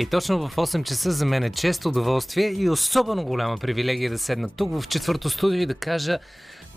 И точно в 8 часа за мен е често удоволствие и особено голяма привилегия да седна тук в четвърто студио и да кажа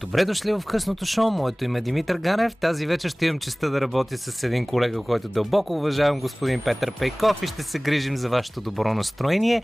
Добре дошли в късното шоу. Моето име е Димитър Ганев. Тази вечер ще имам честа да работя с един колега, който дълбоко уважавам, господин Петър Пейков и ще се грижим за вашето добро настроение.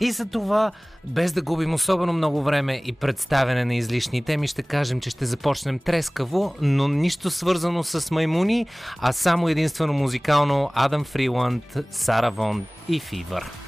И за това, без да губим особено много време и представяне на излишни теми, ще кажем, че ще започнем трескаво, но нищо свързано с маймуни, а само единствено музикално Адам Фриланд, Сара Вон и Фивър.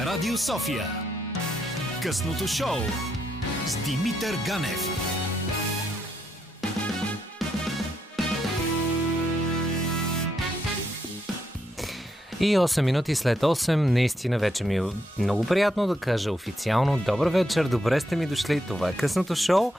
Радио София. Късното шоу с Димитър Ганев. И 8 минути след 8, наистина вече ми е много приятно да кажа официално добър вечер, добре сте ми дошли, това е късното шоу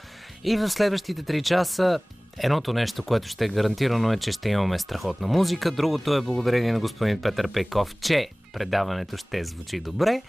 и в следващите 3 часа Едното нещо, което ще е гарантирано е, че ще имаме страхотна музика. Другото е благодарение на господин Петър Пейков, че предаването ще звучи добре.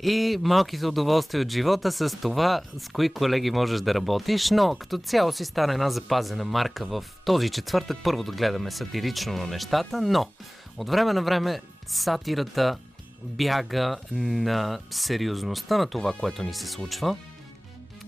И малките удоволствия от живота с това, с кои колеги можеш да работиш, но като цяло си стане една запазена марка в този четвъртък. Първо да гледаме сатирично на нещата, но от време на време сатирата бяга на сериозността на това, което ни се случва.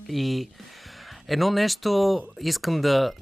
И едно нещо искам да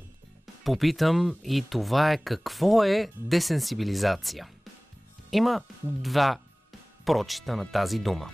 попитам и това е какво е десенсибилизация – има два прочита на тази дума.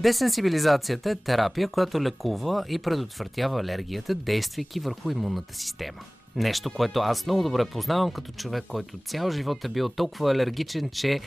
Десенсибилизацията е терапия, която лекува и предотвратява алергията, действайки върху имунната система. Нещо, което аз много добре познавам като човек, който цял живот е бил толкова алергичен, че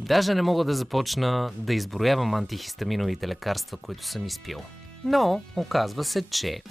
даже не мога да започна да изброявам антихистаминовите лекарства, които съм изпил. Но оказва се, че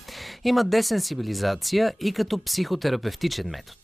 има десенсибилизация и като психотерапевтичен метод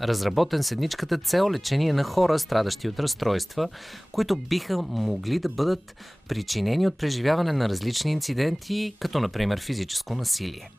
разработен с едничката цел лечение на хора, страдащи от разстройства, които биха могли да бъдат причинени от преживяване на различни инциденти, като например физическо насилие.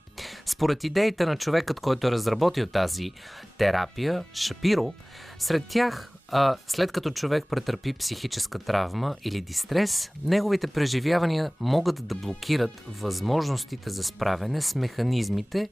Според идеите на човекът, който е разработил тази терапия, Шапиро, сред тях, а, след като човек претърпи психическа травма или дистрес, неговите преживявания могат да блокират възможностите за справяне с механизмите,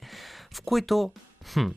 в които хм,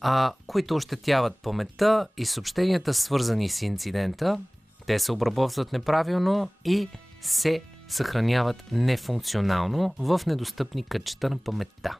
а, които ощетяват паметта и съобщенията, свързани с инцидента. Те се обработват неправилно и се съхраняват нефункционално в недостъпни кътчета на паметта.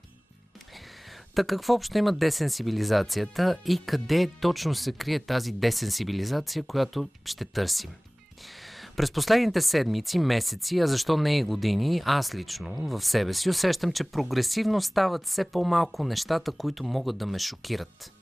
Та какво общо има десенсибилизацията и къде точно се крие тази десенсибилизация, която ще търсим? През последните седмици, месеци, а защо не и години, аз лично в себе си усещам, че прогресивно стават все по-малко нещата, които могат да ме шокират.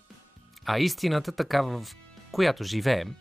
А истината, такава в която живеем,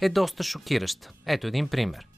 е доста шокираща. Ето един пример.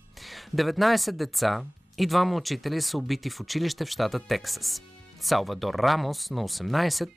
19 деца и двама учители са убити в училище в щата Тексас. Салвадор Рамос на 18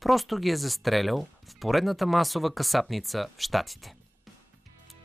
просто ги е застрелял в поредната масова касапница в щатите.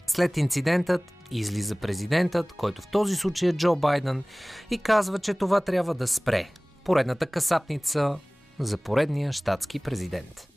След инцидентът излиза президентът, който в този случай е Джо Байден, и казва, че това трябва да спре. Поредната касапница за поредния щатски президент.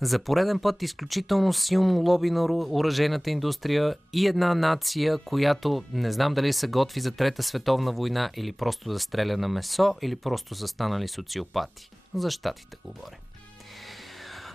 За пореден път изключително силно лоби на оръжейната индустрия и една нация, която не знам дали се готви за Трета световна война или просто да стреля на месо, или просто са станали социопати. За щатите говоря.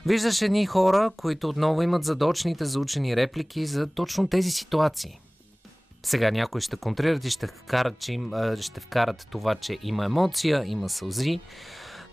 Виждаш едни хора, които отново имат задочните заучени реплики за точно тези ситуации. Сега някои ще контрират и ще вкарат, че им, ще вкарат това, че има емоция, има сълзи.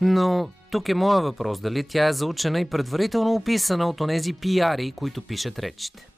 Но тук е моя въпрос, дали тя е заучена и предварително описана от онези пиари, които пишат речите,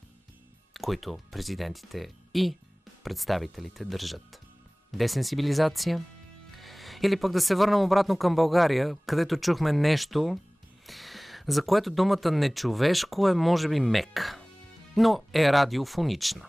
които президентите и представителите държат. Десенсибилизация? Или пък да се върнем обратно към България, където чухме нещо, за което думата нечовешко е може би мек, но е радиофонична.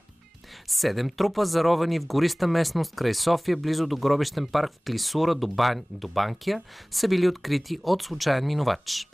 Седем трупа, заровени в гориста местност край София, близо до гробищен парк в Клисура до, Бан... до Банкия, са били открити от случайен минувач.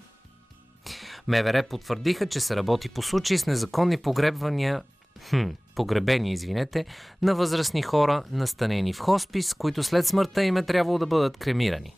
МВР потвърдиха, че се работи по случаи с незаконни погребвания хм, погребени, извинете, на възрастни хора, настанени в хоспис, които след смъртта им е трябвало да бъдат кремирани.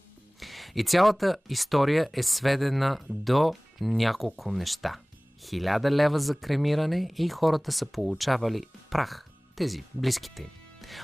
И цялата история е сведена до няколко неща. Хиляда лева за кремиране и хората са получавали прах тези, близките им,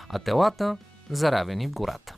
а телата заравени в гората.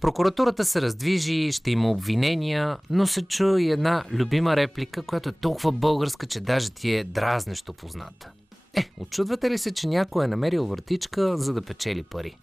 Прокуратурата се раздвижи, ще има обвинения, но се чу и една любима реплика, която е толкова българска, че даже ти е дразнещо позната. Е, очудвате ли се, че някой е намерил въртичка, за да печели пари?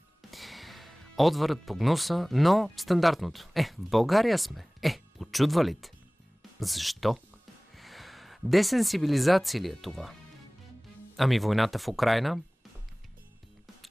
Отвърът по гнуса, но стандартното. Е, в България сме. Е, очудва ли те? Защо? Десенсибилизация ли е това? Ами войната в Украина?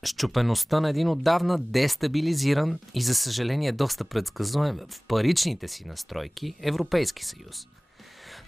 Щупеността на един отдавна дестабилизиран и за съжаление доста предсказуем в паричните си настройки Европейски съюз.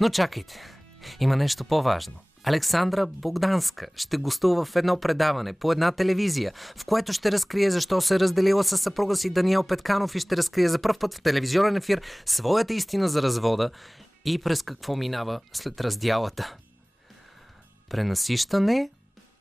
Но чакайте, има нещо по-важно. Александра Богданска ще гостува в едно предаване по една телевизия, в което ще разкрие защо се е разделила с съпруга си Даниел Петканов и ще разкрие за първ път в телевизионен ефир своята истина за развода и през какво минава след раздялата. Пренасищане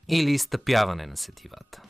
или изтъпяване на сетивата?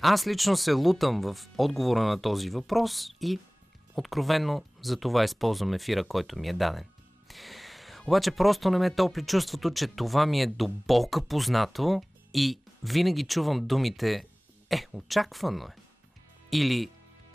Аз лично се лутам в отговора на този въпрос и откровенно за това използвам ефира, който ми е даден. Обаче просто не ме топли чувството, че това ми е до болка познато и винаги чувам думите е, очаквано е. Или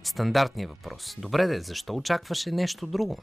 стандартния въпрос. Добре де, защо очакваше нещо друго?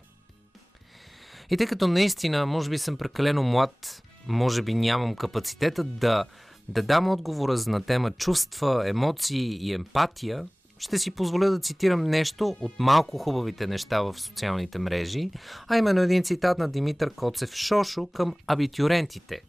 И тъй като наистина, може би съм прекалено млад, може би нямам капацитета да, да дам отговора на тема чувства, емоции и емпатия, ще си позволя да цитирам нещо от малко хубавите неща в социалните мрежи, а именно един цитат на Димитър Коцев Шошо към абитюрентите,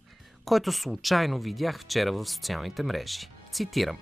който случайно видях вчера в социалните мрежи. Цитирам.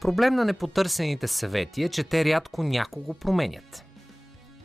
Проблем на непотърсените съвети е, че те рядко някого променят.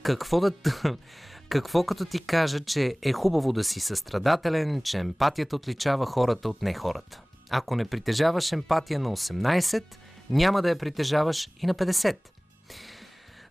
Какво да... Какво като ти кажа, че е хубаво да си състрадателен, че емпатията отличава хората от не хората? Ако не притежаваш емпатия на 18, няма да я притежаваш и на 50.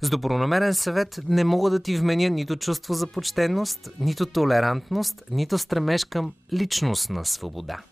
С добронамерен съвет не мога да ти вменя нито чувство за почтенност, нито толерантност, нито стремеж към личностна свобода.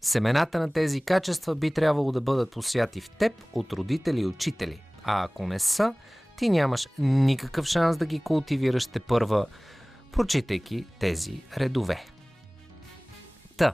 Семената на тези качества би трябвало да бъдат посяти в теб от родители и учители, а ако не са, ти нямаш никакъв шанс да ги култивираш те първа, прочитайки тези редове. Та,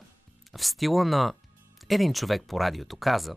в стила на един човек по радиото каза,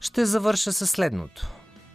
ще завърша със следното.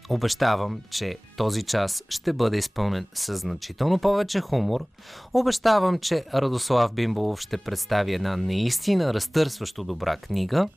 Обещавам, че този час ще бъде изпълнен с значително повече хумор. Обещавам, че Радослав Бимболов ще представи една наистина разтърсващо добра книга.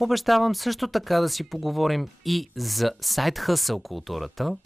Обещавам също така да си поговорим и за сайт хъсъл културата,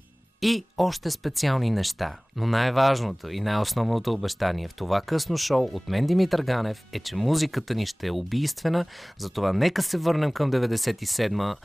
и още специални неща. Но най-важното и най-основното обещание в това късно шоу от мен Димитър Ганев е, че музиката ни ще е убийствена, затова нека се върнем към 97-ма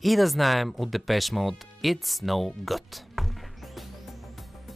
и да знаем от Депеш Mode It's No Good.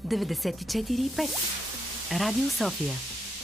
94,5 Радио София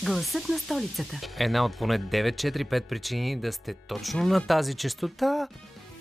Гласът на столицата Една от поне 9-4-5 причини да сте точно на тази частота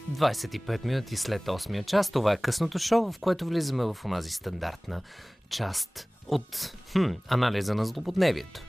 25 минути след 8 час. Това е късното шоу, в което влизаме в онази стандартна част от хм, анализа на злободневието.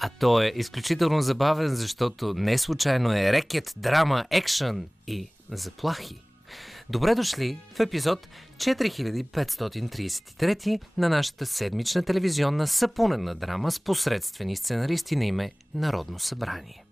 А то е изключително забавен, защото не случайно е рекет, драма, екшън и заплахи. Добре дошли в епизод 4533 на нашата седмична телевизионна съпунена драма с посредствени сценаристи на име Народно събрание.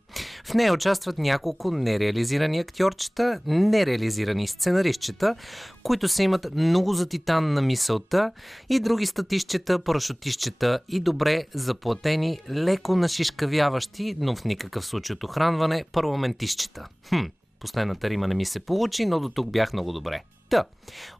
В нея участват няколко нереализирани актьорчета, нереализирани сценаристчета, които се имат много за титан на мисълта и други статищчета, парашутищчета и добре заплатени, леко нашишкавяващи, но в никакъв случай от охранване, парламентищчета. Хм, последната рима не ми се получи, но до тук бях много добре. Та,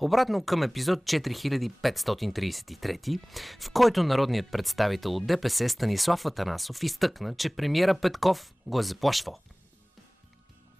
обратно към епизод 4533, в който народният представител от ДПС Станислав Атанасов изтъкна, че премиера Петков го е заплашвал.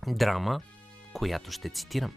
Драма, която ще цитирам.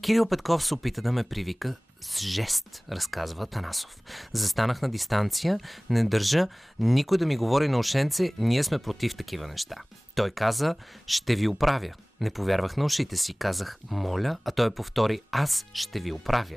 Кирил Петков се опита да ме привика с жест, разказва Танасов. Застанах на дистанция, не държа никой да ми говори на ушенце, ние сме против такива неща. Той каза, ще ви оправя. Не повярвах на ушите си, казах моля, а той повтори аз ще ви оправя.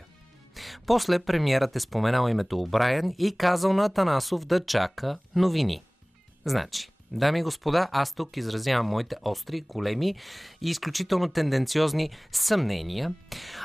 После премиерът е споменал името Обрайен и казал на Танасов да чака новини. Значи, Дами и господа, аз тук изразявам моите остри, големи и изключително тенденциозни съмнения.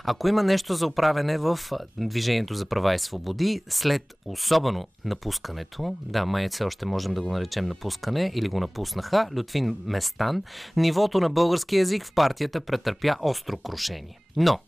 Ако има нещо за оправене в Движението за права и свободи, след особено напускането, да, май все още можем да го наречем напускане или го напуснаха, Лютвин Местан, нивото на български язик в партията претърпя остро крушение. Но,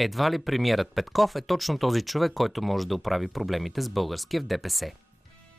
Едва ли премиерът Петков е точно този човек, който може да оправи проблемите с българския в ДПС.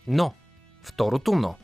Но, второто но.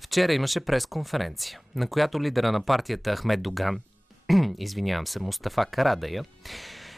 Вчера имаше пресконференция, на която лидера на партията Ахмед Доган, извинявам се, Мустафа Карадая,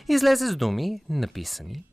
излезе с думи, написани,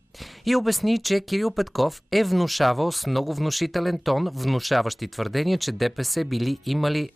и обясни, че Кирил Петков е внушавал с много внушителен тон, внушаващи твърдения, че ДПС били имали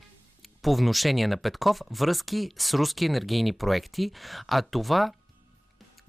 по внушение на Петков връзки с руски енергийни проекти, а това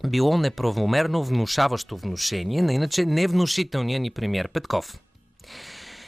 било неправомерно внушаващо внушение на иначе невнушителния ни премьер Петков.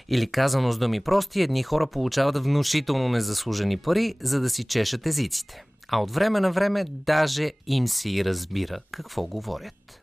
Или казано с думи прости, едни хора получават внушително незаслужени пари, за да си чешат езиците. А от време на време даже им си разбира какво говорят.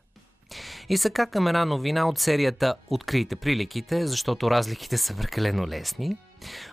И сега към една новина от серията Открийте приликите, защото разликите са прекалено лесни.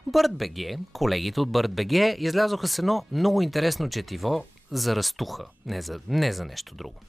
БГ, колегите от БГ, излязоха с едно много интересно четиво за растуха, не за, не за нещо друго.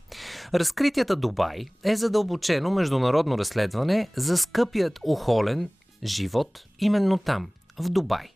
Разкритията Дубай е задълбочено международно разследване за скъпият охолен живот именно там, в Дубай.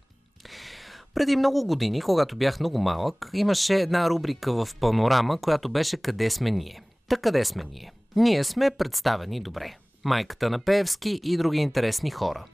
Преди много години, когато бях много малък, имаше една рубрика в Панорама, която беше Къде сме ние? Та къде сме ние? Ние сме представени добре. Майката на Певски и други интересни хора.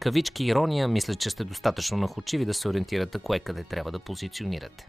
Кавички ирония, мисля, че сте достатъчно нахочиви да се ориентирате кое къде трябва да позиционирате.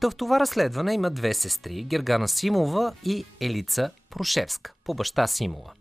Та в това разследване има две сестри, Гергана Симова и Елица Прошевска, по баща Симова,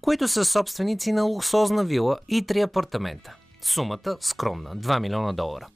които са собственици на луксозна вила и три апартамента. Сумата скромна 2 милиона долара.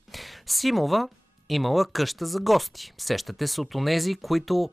Симова имала къща за гости. Сещате се от онези, които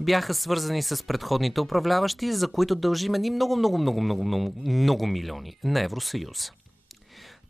бяха свързани с предходните управляващи, за които дължим едни много, много, много, много, много, много милиони на Евросъюз.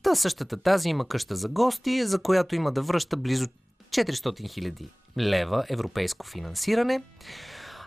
Та същата тази има къща за гости, за която има да връща близо 400 000 лева европейско финансиране.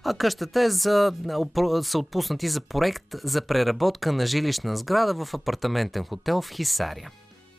А къщата е за, са отпуснати за проект за преработка на жилищна сграда в апартаментен хотел в Хисария.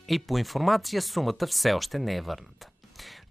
И по информация сумата все още не е върната.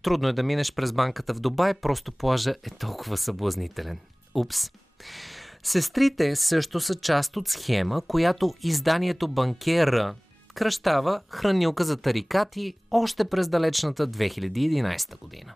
Трудно е да минеш през банката в Дубай, просто плажа е толкова съблазнителен. Упс. Сестрите също са част от схема, която изданието Банкера кръщава хранилка за тарикати още през далечната 2011 година.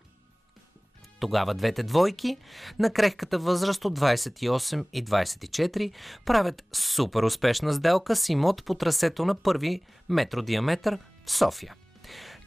Тогава двете двойки на крехката възраст от 28 и 24 правят супер успешна сделка с имот по трасето на първи метро диаметър в София.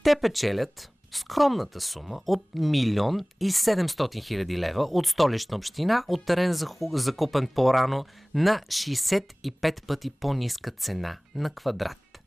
Те печелят скромната сума от милион и 700 хиляди лева от столична община от терен закупен по-рано на 65 пъти по-ниска цена на квадрат.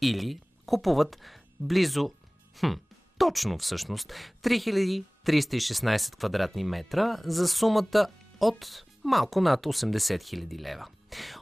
Или купуват близо, хм, точно всъщност, 3316 квадратни метра за сумата от малко над 80 000 лева.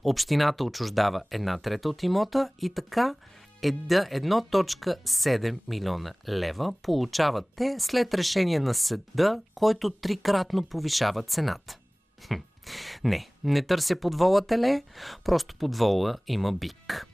Общината отчуждава една трета от имота и така 1.7 милиона лева получават те след решение на съда, който трикратно повишава цената. Хм. Не, не търся подвола теле, просто подвола има бик.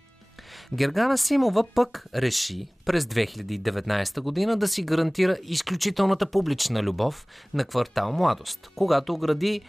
Гергана Симова пък реши през 2019 година да си гарантира изключителната публична любов на квартал Младост, когато огради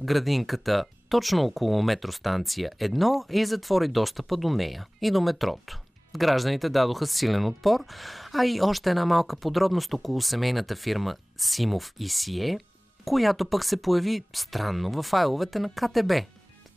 градинката точно около метростанция 1 и затвори достъпа до нея и до метрото. Гражданите дадоха силен отпор, а и още една малка подробност около семейната фирма Симов и Сие, която пък се появи странно в файловете на КТБ.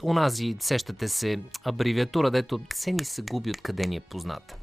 Онази, сещате се, абревиатура, дето се ни се губи откъде ни е позната.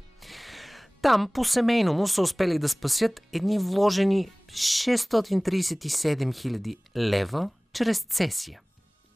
Там по семейно му са успели да спасят едни вложени 637 000 лева чрез цесия.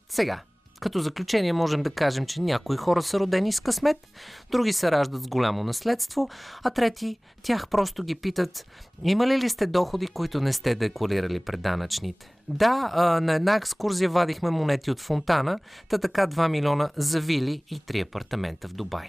Сега, като заключение можем да кажем, че някои хора са родени с късмет, други се раждат с голямо наследство, а трети тях просто ги питат имали ли сте доходи, които не сте декларирали пред данъчните. Да, а, на една екскурзия вадихме монети от фонтана, та така 2 милиона за вили и 3 апартамента в Дубай.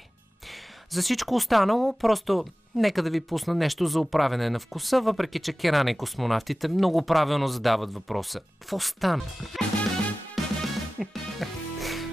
За всичко останало, просто нека да ви пусна нещо за управене на вкуса, въпреки че Керана и космонавтите много правилно задават въпроса. Какво стана?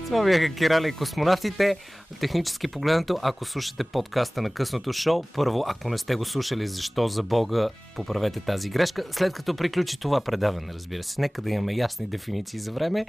Това бяха Кирали и космонавтите. Технически погледнато, ако слушате подкаста на късното шоу, първо, ако не сте го слушали, защо за Бога поправете тази грешка, след като приключи това предаване, разбира се. Нека да имаме ясни дефиниции за време.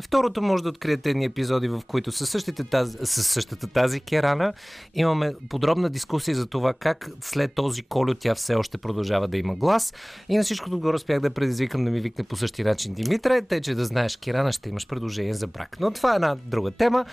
Второто може да откриете едни епизоди, в които със, същите тази, със същата тази керана имаме подробна дискусия за това как след този колю тя все още продължава да има глас. И на всичкото отгоре успях да предизвикам да ми викне по същия начин Димитре, тъй че да знаеш, Кирана, ще имаш предложение за брак. Но това е една друга тема.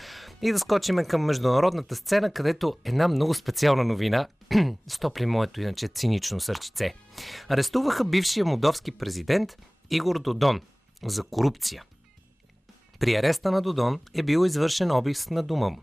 И да скочиме към международната сцена, където една много специална новина стопли моето иначе цинично сърчице. Арестуваха бившия молдовски президент Игор Додон за корупция. При ареста на Додон е бил извършен обиск на дома му.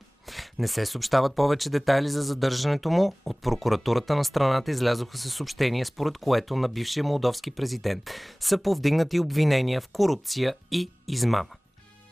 Не се съобщават повече детайли за задържането му. От прокуратурата на страната излязоха се съобщения, според което на бившия молдовски президент са повдигнати обвинения в корупция и измама.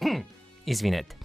Извинете.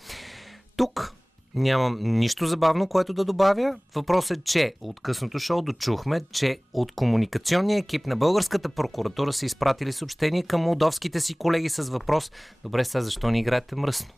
Тук Нямам нищо забавно, което да добавя. Въпросът е, че от късното шоу дочухме, че от комуникационния екип на българската прокуратура са изпратили съобщение към молдовските си колеги с въпрос Добре, сега защо не играете мръсно?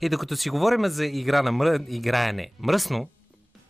И докато си говорим за игра на мръ... играене мръсно,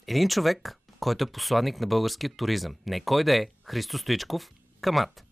един човек, който е посланник на българския туризъм, не кой да е, Христо Стоичков, Камат.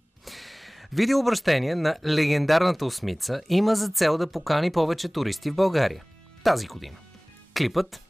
Видеообращение на легендарната осмица има за цел да покани повече туристи в България. Тази година. Клипът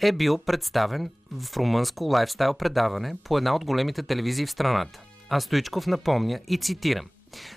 е бил представен в румънско лайфстайл предаване по една от големите телевизии в страната. А Стоичков напомня и цитирам.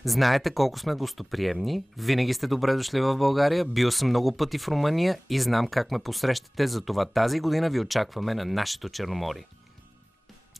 Знаете колко сме гостоприемни, винаги сте добре дошли в България, бил съм много пъти в Румъния и знам как ме посрещате, затова тази година ви очакваме на нашето Черноморие.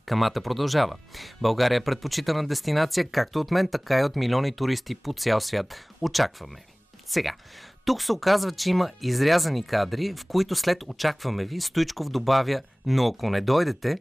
Камата продължава. България е предпочитана дестинация както от мен, така и от милиони туристи по цял свят. Очакваме ви. Сега, тук се оказва, че има изрязани кадри, в които след очакваме ви, Стоичков добавя, но ако не дойдете,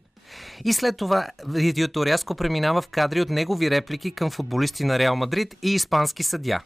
и след това видеото рязко преминава в кадри от негови реплики към футболисти на Реал Мадрид и испански съдя.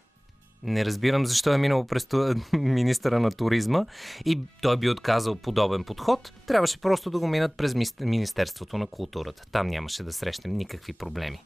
Не разбирам защо е минало през министъра на туризма и той би отказал подобен подход. Трябваше просто да го минат през Министерството на културата. Там нямаше да срещнем никакви проблеми.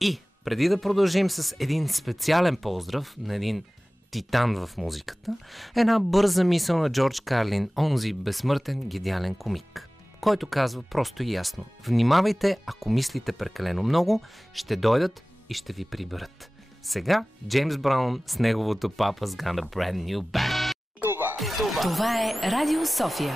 И преди да продължим с един специален поздрав на един титан в музиката, една бърза мисъл на Джордж Карлин, онзи безсмъртен гениален комик, който казва просто и ясно Внимавайте, ако мислите прекалено много, ще дойдат и ще ви приберат. Сега Джеймс Браун с неговото Papa's Got a Brand New Band. Това, това. това е Радио София.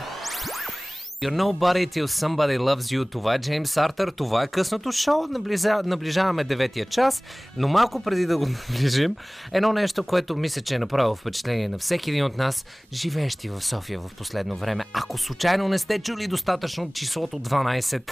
You're nobody till somebody loves you. Това е Джеймс Артър, това е късното шоу. Наближа, наближаваме деветия час, но малко преди да го наближим, едно нещо, което мисля, че е направило впечатление на всеки един от нас, живеещи в София в последно време. Ако случайно не сте чули достатъчно числото 12,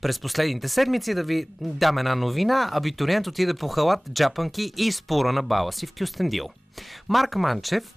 през последните седмици да ви дам една новина. Абитуриент отиде по халат, джапанки и спора на бала си в Кюстендил. Марк Манчев,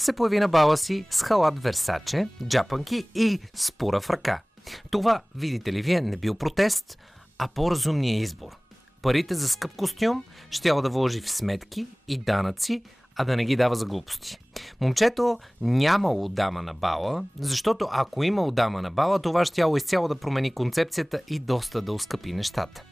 се появи на бала си с халат Версаче, джапанки и спора в ръка. Това, видите ли вие, не бил протест, а по-разумният избор. Парите за скъп костюм ще да вложи в сметки и данъци, а да не ги дава за глупости. Момчето нямало дама на бала, защото ако имало дама на бала, това ще изцяло да промени концепцията и доста да ускъпи нещата.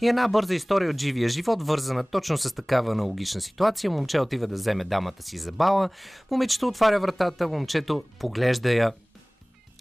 И една бърза история от живия живот, вързана точно с такава аналогична ситуация. Момче отива да вземе дамата си за бала, момичето отваря вратата, момчето поглежда я,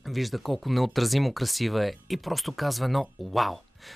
вижда колко неотразимо красива е и просто казва едно «Вау!»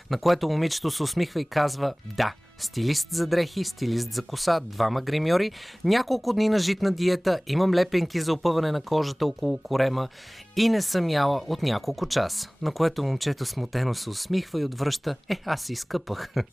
На което момичето се усмихва и казва «Да, стилист за дрехи, стилист за коса, двама гримьори, няколко дни на житна диета, имам лепенки за опъване на кожата около корема и не съм яла от няколко часа. На което момчето смутено се усмихва и отвръща «Е, аз изкъпах».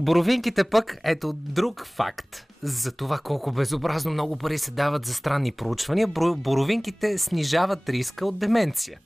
Боровинките пък, ето друг факт за това колко безобразно много пари се дават за странни проучвания. Боровинките снижават риска от деменция.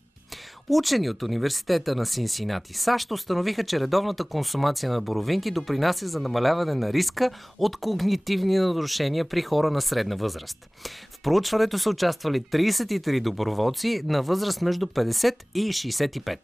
Учени от университета на Синсинати, САЩ установиха, че редовната консумация на боровинки допринася за намаляване на риска от когнитивни нарушения при хора на средна възраст. В проучването са участвали 33 доброволци на възраст между 50 и 65.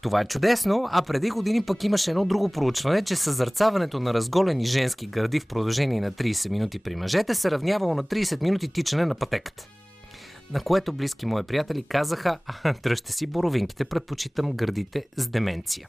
Това е чудесно, а преди години пък имаше едно друго проучване, че съзърцаването на разголени женски гърди в продължение на 30 минути при мъжете се равнявало на 30 минути тичане на пътеката на което близки мои приятели казаха, дръжте си боровинките, предпочитам гърдите с деменция.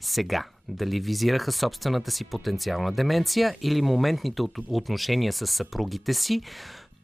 Сега, дали визираха собствената си потенциална деменция или моментните отношения с съпругите си,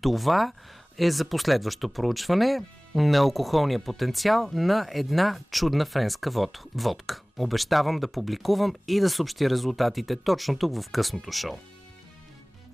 това е за последващо проучване. на алкохолния потенциал на една чудна френска водка. Обещавам да публикувам и да съобщя резултатите точно тук в късното шоу.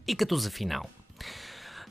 И като за финал.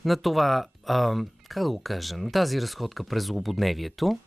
На това, а, как да го кажа, на тази разходка през злободневието,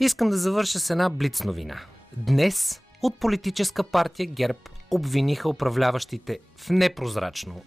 искам да завърша с една блиц новина. Днес от политическа партия ГЕРБ обвиниха управляващите в непрозрачно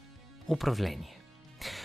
управление.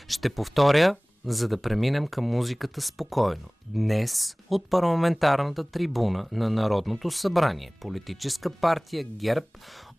Ще повторя, за да преминем към музиката спокойно. Днес от парламентарната трибуна на Народното събрание политическа партия ГЕРБ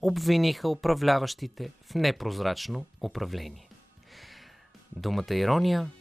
обвиниха управляващите в непрозрачно управление. Думата ирония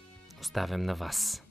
оставям на вас.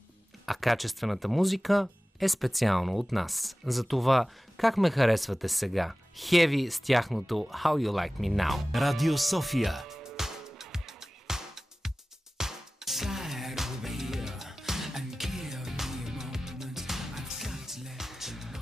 А качествената музика е специално от нас. Затова как ме харесвате сега? Хеви с тяхното How You Like Me Now. Радио София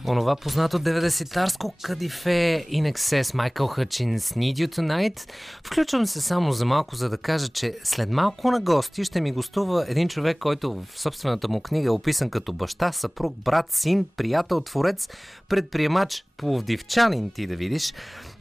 Онова познато 90-тарско кадифе In Excess Майкъл Хъчинс Need You Tonight. Включвам се само за малко, за да кажа, че след малко на гости ще ми гостува един човек, който в собствената му книга е описан като баща, съпруг, брат, син, приятел, творец, предприемач, пловдивчанин ти да видиш,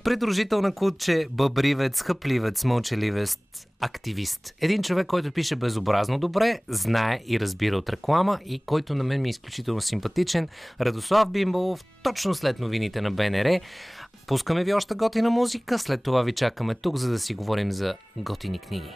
придружител на куче, бъбривец, хъпливец, мълчаливец, активист. Един човек, който пише безобразно добре, знае и разбира от реклама и който на мен ми е изключително симпатичен. Радослав Бимбалов, точно след новините на БНР. Пускаме ви още готина музика, след това ви чакаме тук, за да си говорим за готини книги.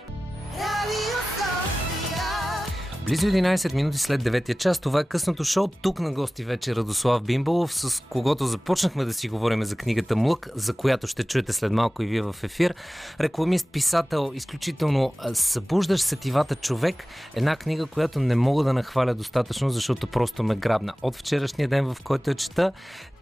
Близо 11 минути след 9 час, това е късното шоу. Тук на гости вече Радослав Бимбалов, с когото започнахме да си говорим за книгата Млък, за която ще чуете след малко и вие в ефир. Рекламист, писател, изключително събуждащ сетивата човек. Една книга, която не мога да нахваля достатъчно, защото просто ме грабна от вчерашния ден, в който я чета.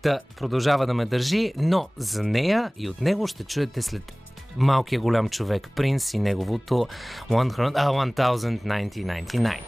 Та продължава да ме държи, но за нея и от него ще чуете след малкия голям човек Принц и неговото 1099.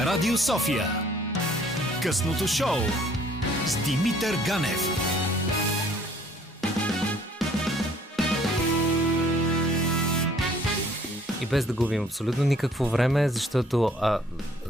Радио София. Късното шоу с Димитър Ганев. И без да губим абсолютно никакво време, защото а,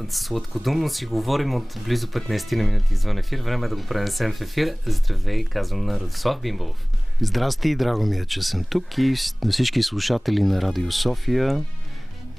сладкодумно си говорим от близо 15 на минути извън ефир. Време е да го пренесем в ефир. Здравей, казвам на Радослав Бимбалов. Здрасти драго ми е, че съм тук и на всички слушатели на Радио София.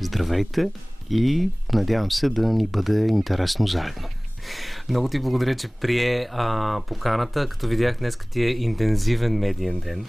Здравейте и надявам се да ни бъде интересно заедно. Много ти благодаря, че прие а, поканата, като видях днес ти е интензивен медиен ден.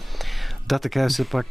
Да, така е. Все пак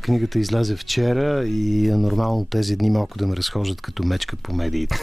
книгата излезе вчера и е нормално тези дни малко да ме разхождат като мечка по медиите.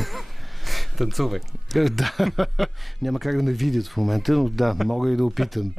Танцувай. да. Няма как да ме видят в момента, но да, мога и да опитам.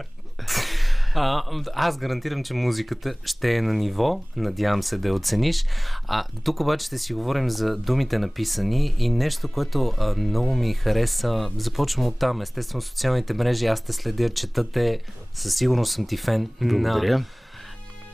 А, аз гарантирам, че музиката ще е на ниво. Надявам се да я оцениш. А, тук обаче ще си говорим за думите написани и нещо, което а, много ми хареса. Започвам от там. Естествено, социалните мрежи. Аз те следя, четате. Със сигурност съм ти фен. Благодаря. На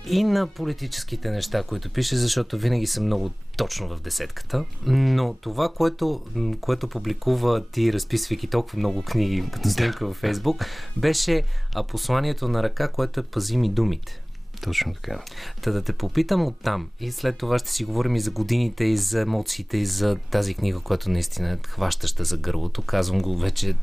и на политическите неща, които пише, защото винаги съм много точно в десетката. Но това, което, което публикува ти, разписвайки толкова много книги като снимка във Фейсбук, беше посланието на ръка, което е пази ми думите. Точно така. Та да те попитам от там и след това ще си говорим и за годините, и за емоциите, и за тази книга, която наистина е хващаща за гърлото. Казвам го вече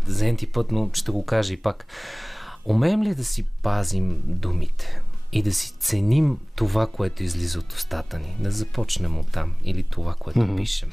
за енти път, но ще го кажа и пак. Умеем ли да си пазим думите? И да си ценим това, което излиза от устата ни. Да започнем от там или това, което mm-hmm. пишем.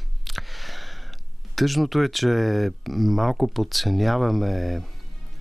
Тъжното е, че малко подценяваме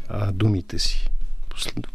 а, думите си.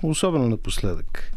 Особено напоследък.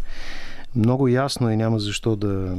Много ясно и няма защо да,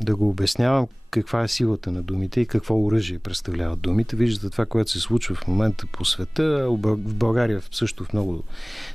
да го обяснявам каква е силата на думите и какво оръжие представляват думите. Виждате това, което се случва в момента по света, в България също в много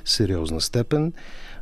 сериозна степен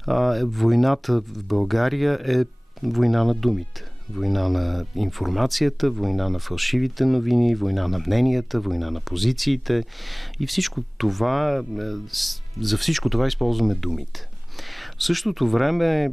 а, войната в България е война на думите. Война на информацията, война на фалшивите новини, война на мненията, война на позициите. И всичко това, е, за всичко това използваме думите. В същото време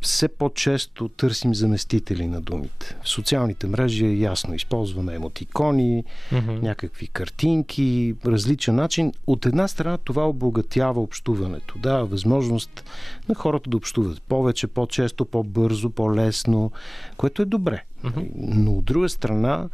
все по-често търсим заместители на думите. В социалните мрежи е ясно. Използваме емотикони, mm-hmm. някакви картинки, различен начин. От една страна това обогатява общуването. Да, възможност на хората да общуват повече, по-често, по-бързо, по-лесно, което е добре. Mm-hmm. Но от друга страна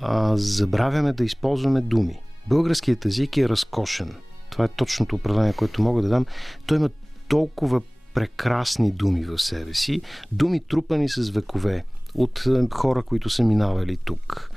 а, забравяме да използваме думи. Българският език е разкошен. Това е точното определение, което мога да дам. Той има толкова прекрасни думи в себе си, думи трупани с векове от е, хора, които са минавали тук.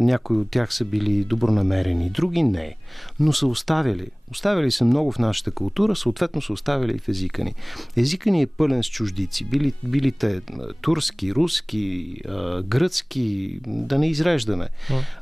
Някои от тях са били добронамерени, други не, но са оставили. Оставили са много в нашата култура, съответно са оставили и в езика ни. Езика ни е пълен с чуждици. Били, били те турски, руски, гръцки, да не изреждаме.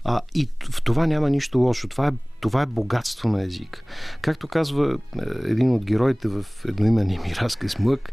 А, и в това няма нищо лошо. Това е това е богатство на език. Както казва е, един от героите в едноименния ми разказ Мък,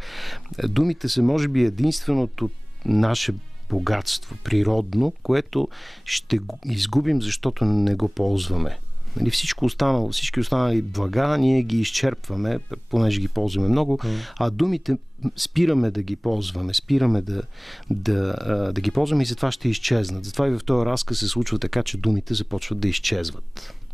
думите са може би единственото наше богатство, природно, което ще го изгубим, защото не го ползваме. Нали, всичко останало, всички останали блага, ние ги изчерпваме, понеже ги ползваме много, а думите спираме да ги ползваме, спираме да, да, да ги ползваме и затова ще изчезнат. Затова и в този разказ се случва така, че думите започват да изчезват.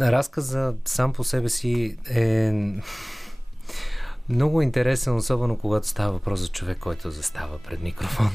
Разказа сам по себе си е много интересен, особено когато става въпрос за човек, който застава пред микрофон.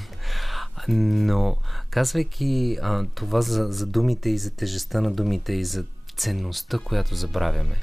Но, казвайки а, това за, за думите и за тежестта на думите и за ценността, която забравяме,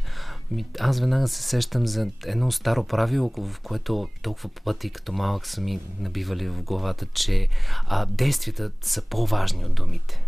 аз веднага се сещам за едно старо правило, в което толкова пъти като малък са ми набивали в главата, че а, действията са по-важни от думите.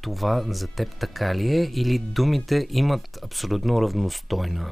Това за теб така ли е? Или думите имат абсолютно равностойна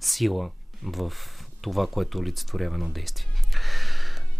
сила в това, което олицетворява действие?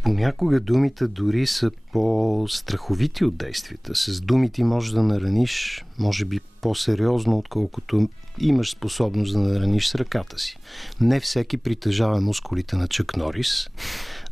Понякога думите дори са по-страховити от действията. С думите можеш да нараниш, може би по-сериозно, отколкото имаш способност да нараниш с ръката си. Не всеки притежава мускулите на Чък Норис,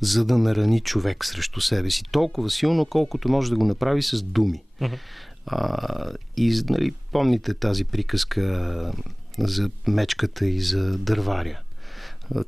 за да нарани човек срещу себе си толкова силно, колкото може да го направи с думи. Uh-huh. А, и нали, помните тази приказка за мечката и за дърваря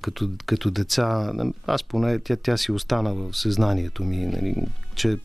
като, като деца, аз поне тя, тя си остана в съзнанието ми, нали, че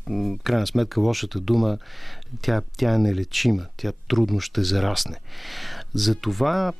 крайна сметка лошата дума, тя, тя е нелечима, тя трудно ще зарасне. Затова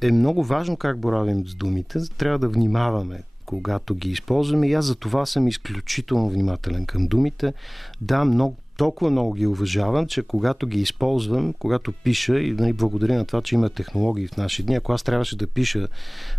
е много важно как боравим с думите, трябва да внимаваме когато ги използваме. И аз за това съм изключително внимателен към думите. Да, много толкова много ги уважавам, че когато ги използвам, когато пиша и да ни благодаря на това, че има технологии в наши дни, ако аз трябваше да пиша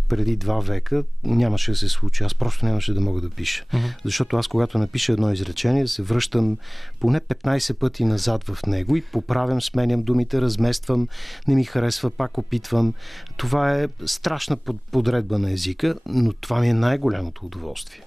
преди два века, нямаше да се случи. Аз просто нямаше да мога да пиша. Uh-huh. Защото аз, когато напиша едно изречение, се връщам поне 15 пъти назад в него и поправям, сменям думите, размествам, не ми харесва, пак опитвам. Това е страшна подредба на езика, но това ми е най-голямото удоволствие.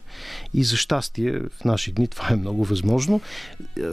И за щастие в наши дни това е много възможно.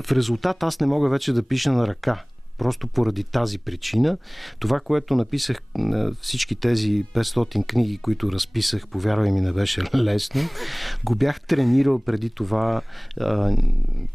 В резултат аз не мога вече да пиша на ръка. Просто поради тази причина. Това, което написах на всички тези 500 книги, които разписах, повярвай ми, не беше лесно. Го бях тренирал преди това а,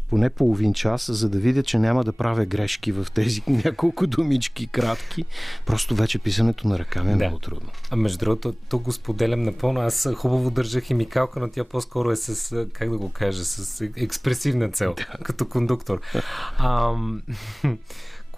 поне половин час, за да видя, че няма да правя грешки в тези няколко думички кратки. Просто вече писането на ръка ми е да. много трудно. А между другото, тук го споделям напълно. Аз хубаво държа химикалка, но тя по-скоро е с, как да го кажа, с експресивна цел, да. като кондуктор. Ам...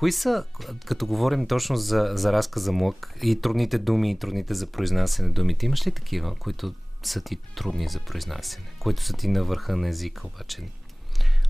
Кои са, като говорим точно за, за разказа Млък и трудните думи и трудните за произнасяне думите, имаш ли такива, които са ти трудни за произнасяне, които са ти на върха на езика обаче?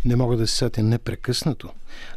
Не мога да се сетя непрекъснато.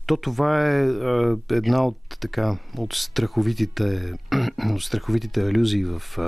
То това е, е една от, така, от страховитите, от страховитите алюзии в, е,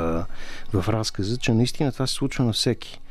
в разказа, че наистина това се случва на всеки.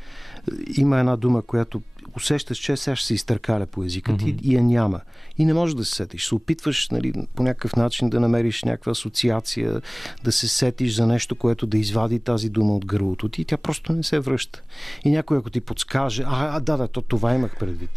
Има една дума, която усещаш, че сега ще се изтъркаля по езика ти mm-hmm. и я няма. И не можеш да се сетиш. Се опитваш нали, по някакъв начин да намериш някаква асоциация, да се сетиш за нещо, което да извади тази дума от гърлото ти и тя просто не се връща. И някой, ако ти подскаже, а, а да, да, то това имах предвид.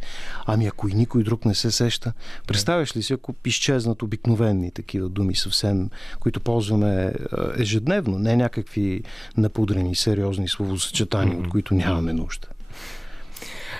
Ами ако и никой друг не се сеща, представяш ли си, ако изчезнат обикновени такива думи съвсем, които ползваме ежедневно, не някакви напудрени, сериозни словосъчетания, mm-hmm. от които нямаме нужда.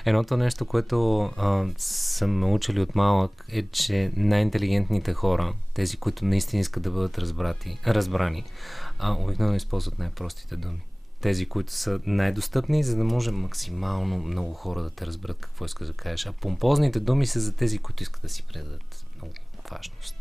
Едното нещо, което а, съм научили от малък е, че най-интелигентните хора, тези, които наистина искат да бъдат разбрати, разбрани, а, обикновено използват най-простите думи. тези, които са най-достъпни, за да може максимално много хора да те разберат какво искаш да кажеш. А помпозните думи са за тези, които искат да си предадат много важност.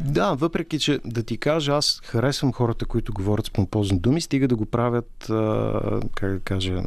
Да, въпреки, че да ти кажа, аз харесвам хората, които говорят с помпозни думи, стига да го правят, а, как да кажа,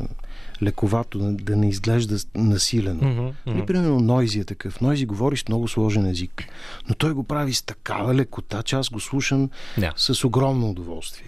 лековато, да не изглежда насилено. Mm-hmm, mm-hmm. примерно Нойзи е такъв. Нойзи говори с много сложен език, но той го прави с такава лекота, че аз го слушам yeah. с огромно удоволствие.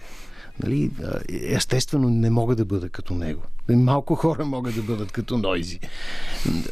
Нали, естествено не мога да бъда като него. Малко хора могат да бъдат като Нойзи.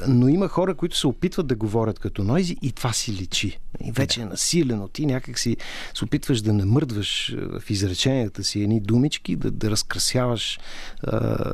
Но има хора, които се опитват да говорят като Нойзи и това си личи. И вече е насилено. Ти някак си се опитваш да намърдваш в изреченията си едни думички, да, да разкрасяваш. А,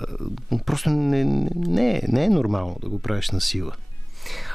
просто не, не, не е нормално да го правиш на сила.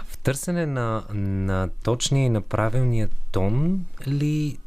В търсене на, на точния и на правилния тон ли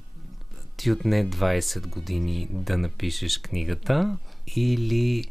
ти отне 20 години да напишеш книгата или,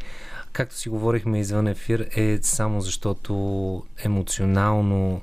както си говорихме извън ефир, е само защото емоционално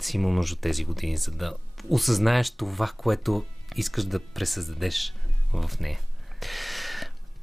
си имал нужда тези години, за да осъзнаеш това, което искаш да пресъздадеш в нея?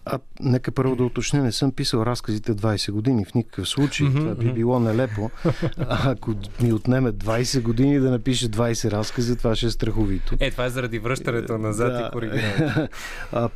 А, нека първо да уточня, не съм писал разказите 20 години в никакъв случай. Mm-hmm. Това би било нелепо. А, ако ми отнеме 20 години да напиша 20 разкази, това ще е страховито. Е, това е заради връщането назад да. и коригирането.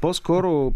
по-скоро,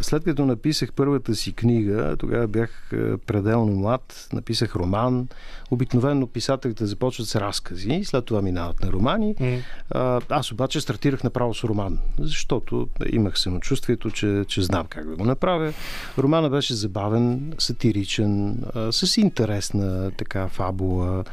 след като написах първата си книга, тогава бях пределно млад, написах роман. Обикновено писателите започват с разкази, след това минават на романи. Mm. А, аз обаче стартирах направо с роман, защото имах самочувствието, че, че знам как да го направя. Романа беше забавен, сатиричен, а, с интересна така фабула.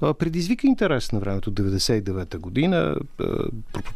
А, предизвика интерес на времето 99-та година. А,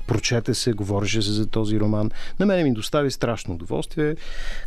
прочете се, говореше се за този роман. На мен ми достави страшно удоволствие.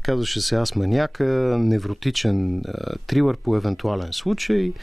Казваше се Аз маняка, невротичен а, трилър по евентуален случай.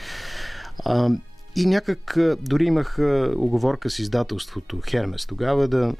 А, и някак дори имах оговорка с издателството Хермес тогава да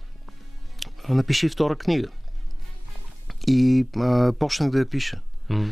напиши втора книга. И а, почнах да я пиша. Mm.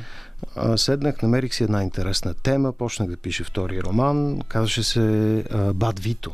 А, седнах, намерих си една интересна тема, почнах да пиша втори роман, казваше се а, Бад Вито.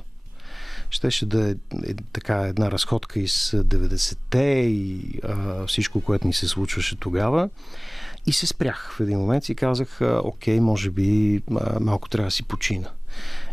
Щеше да е, е така една разходка из 90-те и а, всичко, което ни се случваше тогава. И се спрях в един момент и казах, окей, може би а, малко трябва да си почина.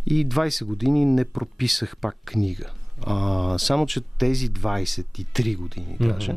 И 20 години не прописах пак книга. А, само, че тези 23 години mm-hmm. даже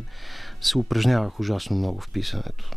се упражнявах ужасно много в писането.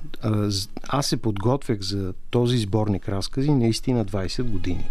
Аз се подготвях за този сборник разкази наистина 20 години.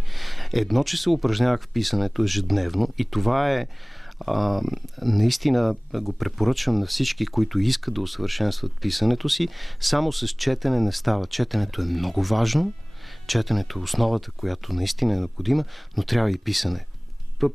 Едно, че се упражнявах в писането ежедневно и това е а, наистина го препоръчвам на всички, които искат да усъвършенстват писането си. Само с четене не става. Четенето е много важно. Четенето е основата, която наистина е необходима, но трябва и писане.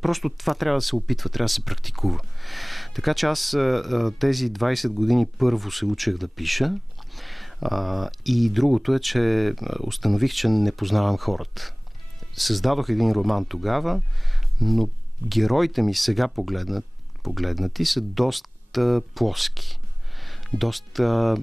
Просто това трябва да се опитва, трябва да се практикува. Така че аз тези 20 години първо се учех да пиша. И другото е, че установих, че не познавам хората. Създадох един роман тогава, но героите ми сега погледнат, погледнати са доста плоски доста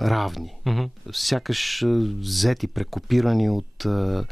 равни. Mm-hmm. Сякаш взети, прекопирани от а,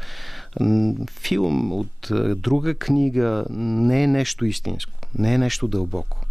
филм, от а, друга книга. Не е нещо истинско. Не е нещо дълбоко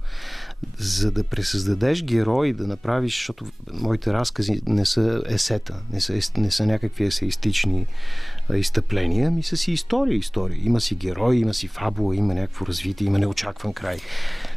за да пресъздадеш герой, да направиш, защото моите разкази не са есета, не са, не са някакви есеистични изтъпления, ми са си история, история. Има си герой, има си фабула, има някакво развитие, има неочакван край.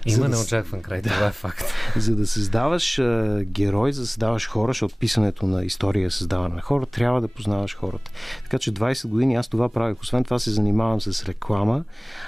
Има да, неочакван край, да, това е факт. За да създаваш а, герой, за да създаваш хора, защото писането на история, създаване на хора, трябва да познаваш хората. Така че 20 години аз това правих. Освен това се занимавам с реклама,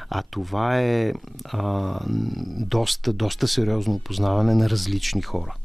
а това е а, доста, доста сериозно опознаване на различни хора.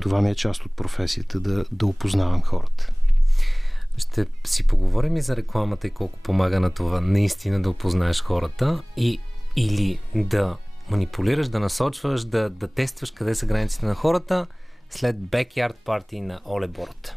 Това ми е част от професията, да, да опознавам хората. Ще си поговорим и за рекламата и колко помага на това наистина да опознаеш хората и или да манипулираш, да насочваш, да, да тестваш къде са границите на хората след Backyard Party на Оле Борот.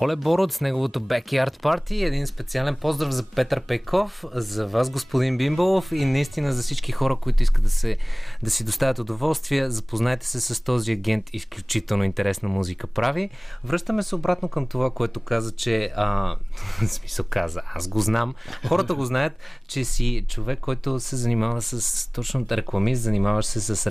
Оле Борот с неговото Backyard Party. Един специален поздрав за Петър Пейков, за вас, господин Бимбалов и наистина за всички хора, които искат да, се, да си доставят удоволствие. Запознайте се с този агент. Изключително интересна музика прави. Връщаме се обратно към това, което каза, че... А, смисъл каза, аз го знам. Хората го знаят, че си човек, който се занимава с точно реклами, занимаваш се с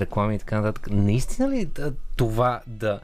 реклами и така нататък. Наистина ли това да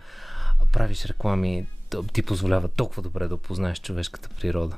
правиш реклами ти позволява толкова добре да опознаеш човешката природа.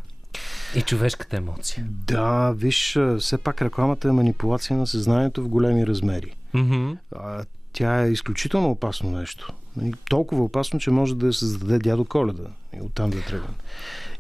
И човешката емоция. Да, виж, все пак рекламата е манипулация на съзнанието в големи размери. Mm-hmm. А, тя е изключително опасно нещо. Нали, толкова опасно, че може да създаде дядо Коледа. И оттам да тръгнем.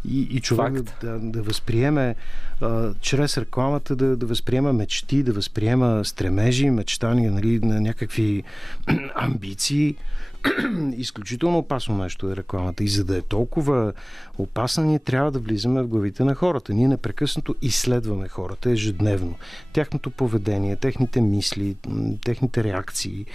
И, и човек да, да, да възприеме а, чрез рекламата да, да възприема мечти, да възприема стремежи, мечтания нали, на някакви амбиции, изключително опасно нещо е рекламата. И за да е толкова опасна, ние трябва да влизаме в главите на хората. Ние непрекъснато изследваме хората ежедневно. Тяхното поведение, техните мисли, техните реакции.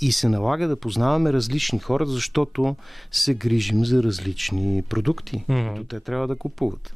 И се налага да познаваме различни хора, защото се грижим за различни продукти, mm-hmm. които те трябва да купуват.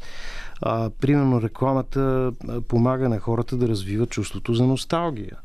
А, примерно рекламата помага на хората да развиват чувството за носталгия.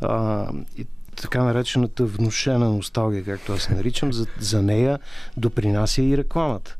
А, и така наречената внушена носталгия, както аз наричам, за, за нея допринася и рекламата.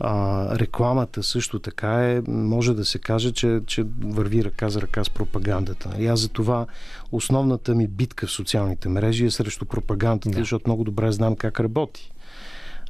А, рекламата също така е, може да се каже, че, че върви ръка за ръка с пропагандата. И аз за това основната ми битка в социалните мрежи е срещу пропагандата, да. защото много добре знам как работи.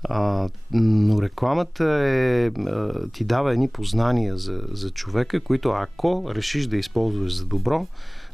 А, но рекламата е, а, ти дава едни познания за, за човека, които ако решиш да използваш за добро,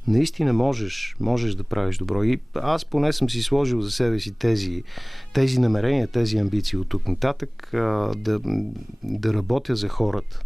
наистина можеш, можеш да правиш добро. И аз поне съм си сложил за себе си тези, тези намерения, тези амбиции от тук нататък да, да работя за хората.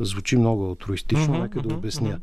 Звучи много алтруистично, mm-hmm, нека да обясня.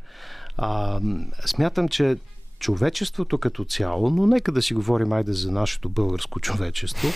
А, смятам, че човечеството като цяло, но нека да си говорим айде за нашето българско човечество.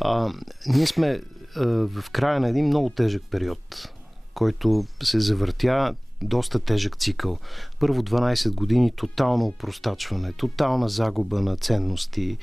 А, ние сме а, в края на един много тежък период, който се завъртя доста тежък цикъл. Първо 12 години тотално опростачване, тотална загуба на ценности,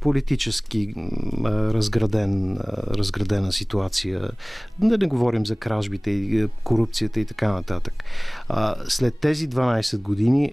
политически разграден, разградена ситуация. Да не говорим за кражбите и корупцията и така нататък. След тези 12 години,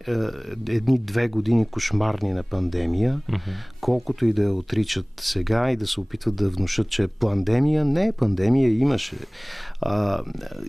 едни две години кошмарни на пандемия, mm-hmm. колкото и да я отричат сега и да се опитват да внушат, че е пандемия, не е пандемия, имаше.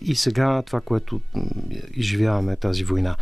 И сега това, което изживяваме тази война.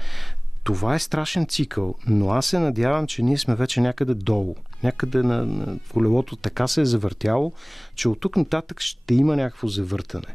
Това е страшен цикъл, но аз се надявам, че ние сме вече някъде долу. Някъде на, на колелото така се е завъртяло, че от тук нататък ще има някакво завъртане.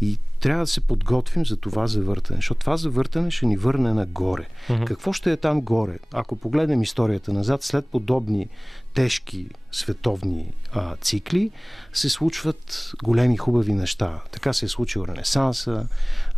И трябва да се подготвим за това завъртане, защото това завъртане ще ни върне нагоре. Mm-hmm. Какво ще е там горе? Ако погледнем историята назад, след подобни тежки световни а, цикли, се случват големи хубави неща. Така се е случил Ренесанса,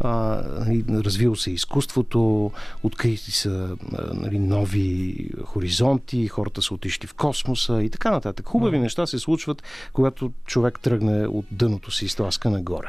а, нали, развил се изкуството, открити са а, нали, нови хоризонти, хората са отишли в космоса и така нататък. Хубави mm. неща се случват, когато човек тръгне от дъното си и стласка нагоре.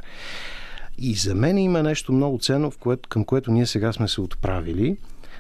И за мен има нещо много ценно, в което, към което ние сега сме се отправили.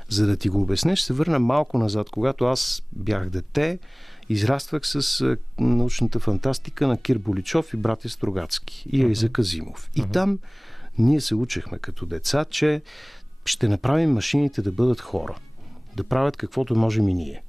За да ти го обясня, ще се върна малко назад. Когато аз бях дете, израствах с научната фантастика на Кир Боличов и братя Строгацки и Айза Казимов. И там ние се учехме като деца, че ще направим машините да бъдат хора. Да правят каквото можем и ние.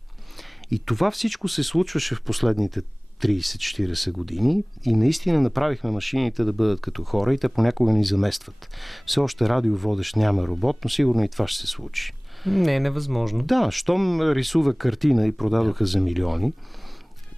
И това всичко се случваше в последните 30-40 години и наистина направихме машините да бъдат като хора и те понякога ни заместват. Все още радиоводещ няма робот, но сигурно и това ще се случи. Не е невъзможно. Да, щом рисува картина и продадоха да. за милиони,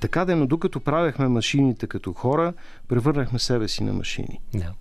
така да, но докато правехме машините като хора, превърнахме себе си на машини. Да.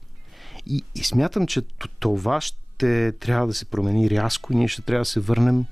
И, и смятам, че това ще трябва да се промени рязко и ние ще трябва да се върнем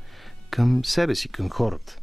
към себе си, към хората.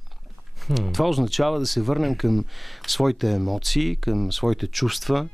Hmm. Това означава да се върнем към своите емоции, към своите чувства,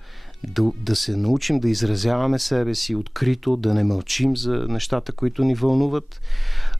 да, да се научим да изразяваме себе си открито, да не мълчим за нещата, които ни вълнуват,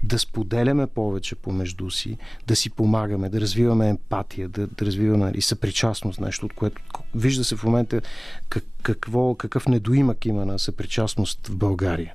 да споделяме повече помежду си, да си помагаме, да развиваме емпатия, да, да развиваме и съпричастност, нещо, от което вижда се в момента как, какво, какъв недоимък има на съпричастност в България.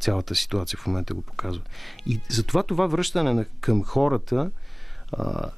Цялата ситуация в момента го показва. И затова това връщане към хората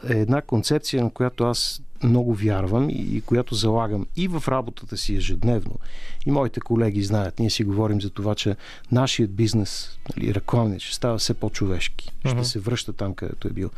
е една концепция, на която аз много вярвам и, която залагам и в работата си ежедневно. И моите колеги знаят, ние си говорим за това, че нашият бизнес, нали, рекламният, ще става все по-човешки. Uh-huh. Ще се връща там, където е бил.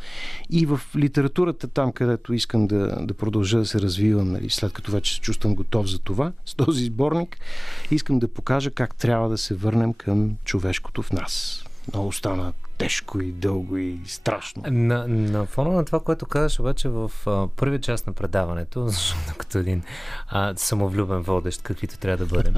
И в литературата, там, където искам да, да продължа да се развивам, нали, след като вече се чувствам готов за това, с този сборник, искам да покажа как трябва да се върнем към човешкото в нас. Много стана тежко и дълго и страшно. На, на фона на това, което казаш обаче в първия част на предаването, защото като един а, самовлюбен водещ, каквито трябва да бъдем,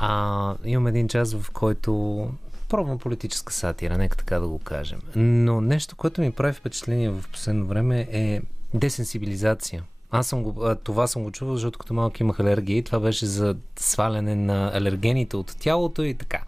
а, имам един час, в който пробвам политическа сатира, нека така да го кажем. Но нещо, което ми прави впечатление в последно време е десенсибилизация. Аз съм го, това съм го чувал, защото като малък имах алергия и това беше за сваляне на алергените от тялото и така.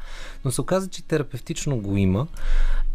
Но се оказа, че терапевтично го има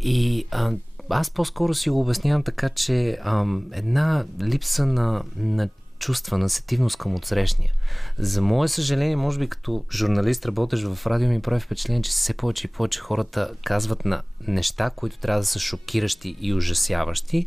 и а, аз по-скоро си го обяснявам така, че а, една липса на, на чувства, на сетивност към отсрещния. За мое съжаление, може би като журналист, работеш в радио, ми прави впечатление, че все повече и повече хората казват на неща, които трябва да са шокиращи и ужасяващи,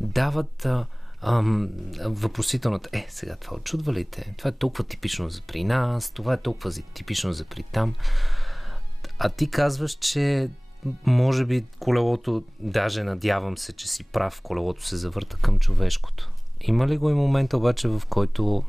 дават а, ам, въпросителната. Е, сега това очудва ли те? Това е толкова типично за при нас, това е толкова типично за при там. А ти казваш, че може би колелото, даже надявам се, че си прав, колелото се завърта към човешкото. Има ли го и момента обаче, в който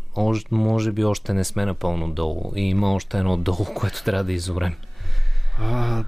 може би още не сме напълно долу и има още едно долу, което трябва да изорем? А,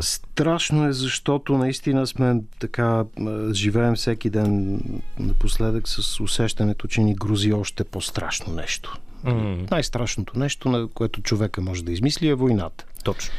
Страшно е, защото наистина сме така, живеем всеки ден напоследък с усещането, че ни грузи още по-страшно нещо. Mm. Най-страшното нещо, на което човека може да измисли е войната. Точно.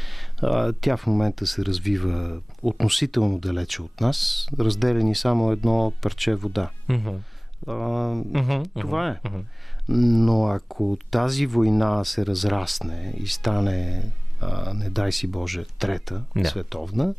Тя в момента се развива относително далече от нас, разделени само едно парче вода. Mm-hmm. А, mm-hmm. Това е. Mm-hmm. Но ако тази война се разрасне и стане а, не дай си Боже, трета да. световна,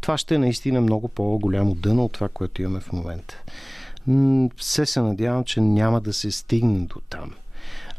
това ще е наистина много по-голямо дъно от това, което имаме в момента. Все се надявам, че няма да се стигне до там.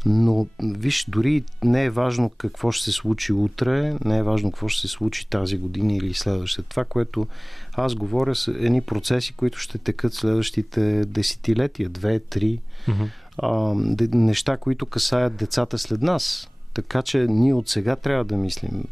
Но, виж, дори не е важно какво ще се случи утре, не е важно какво ще се случи тази година или следващата. Това, което аз говоря, са едни процеси, които ще текат следващите десетилетия, две, три. Mm-hmm. А, неща, които касаят децата след нас. Така че ние от сега трябва да мислим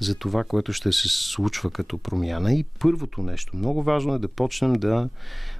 за това, което ще се случва като промяна. И първото нещо, много важно е да почнем да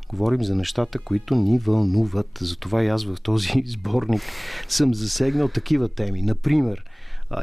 говорим за нещата, които ни вълнуват. Затова и аз в този сборник съм засегнал такива теми. Например,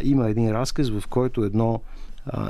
има един разказ, в който едно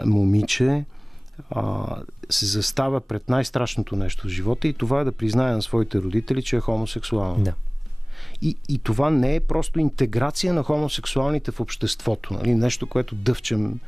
момиче се застава пред най-страшното нещо в живота и това е да признае на своите родители, че е хомосексуална. Да. И, и това не е просто интеграция на хомосексуалните в обществото. Нали? Нещо, което дъвчем,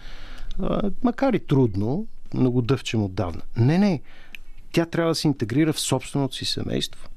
макар и трудно, но го дъвчем отдавна. Не, не. Тя трябва да се интегрира в собственото си семейство.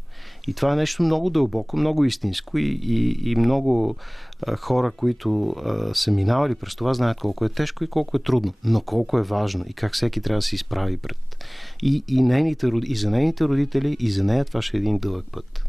И това е нещо много дълбоко, много истинско и, и, и много а, хора, които а, са минавали през това, знаят колко е тежко и колко е трудно, но колко е важно и как всеки трябва да се изправи пред. И, и, нейните, и за нейните родители, и за нея това ще е един дълъг път.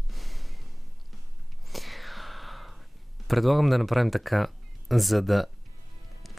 Предлагам да направим така, за да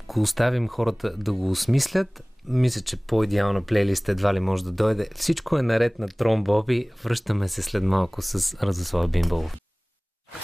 го оставим хората да го осмислят. Мисля, че по-идеална плейлист едва ли може да дойде. Всичко е наред на Трон Боби. Връщаме се след малко с Радослав Бимбалов.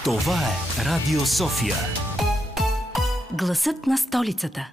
Това е Радио София. Гласът на столицата.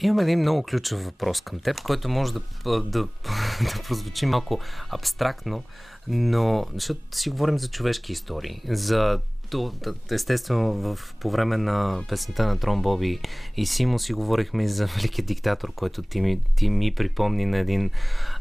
Имам един много ключов въпрос към теб, който може да, да, да прозвучи малко абстрактно, но защото си говорим за човешки истории, за естествено в, по време на песента на Трон Боби и Симо си говорихме и за великия диктатор, който ти ми, ти ми припомни на един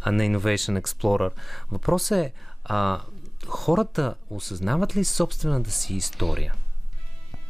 на Innovation Explorer. Въпросът е, а, хората осъзнават ли собствената си история?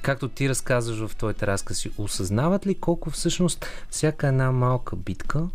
Както ти разказваш в твоите разкази, осъзнават ли колко всъщност всяка една малка битка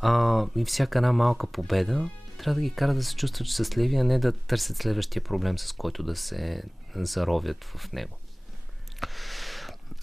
а, и всяка една малка победа трябва да ги кара да се чувстват щастливи, а не да търсят следващия проблем, с който да се заровят в него?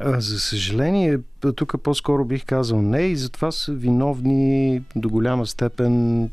За съжаление, тук по-скоро бих казал не и затова са виновни до голяма степен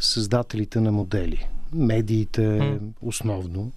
създателите на модели. Медиите mm. основно.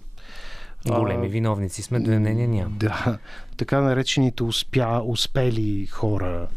Големи виновници сме, две мнения няма. Да, така наречените успя, успели хора,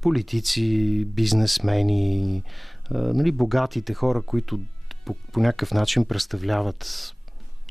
политици, бизнесмени, нали, богатите хора, които по, по някакъв начин представляват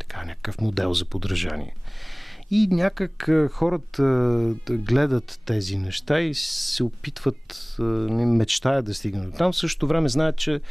така, някакъв модел за подражание. И някак хората гледат тези неща и се опитват, мечтаят да стигнат до там. В същото време знаят, че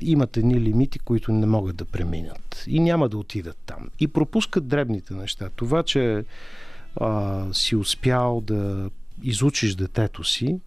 имат едни лимити, които не могат да преминат. И няма да отидат там. И пропускат дребните неща. Това, че а, си успял да изучиш детето си,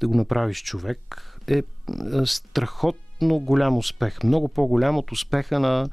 да го направиш човек, е страхотно голям успех. Много по-голям от успеха на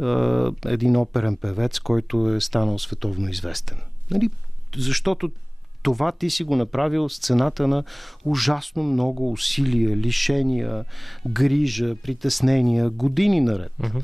е, един оперен певец, който е станал световно известен. Нали? Защото това ти си го направил с цената на ужасно много усилия, лишения, грижа, притеснения, години наред. Uh-huh.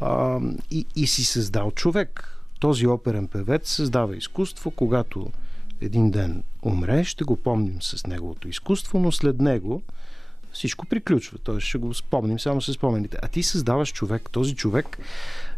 А, и, и си създал човек. Този оперен певец създава изкуство, когато един ден умре, ще го помним с неговото изкуство, но след него всичко приключва. Той ще го спомним само с спомените. А ти създаваш човек. Този човек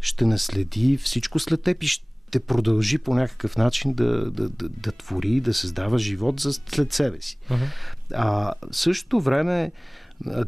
ще наследи всичко след теб и ще продължи по някакъв начин да, да, да, да твори, да създава живот за след себе си. Uh-huh. А в същото време,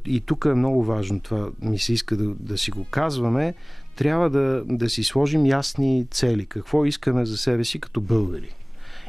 и тук е много важно, това ми се иска да, да си го казваме, трябва да, да си сложим ясни цели. Какво искаме за себе си като българи.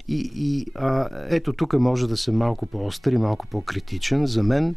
И, и а, ето тук може да съм малко по-остър и малко по-критичен. За мен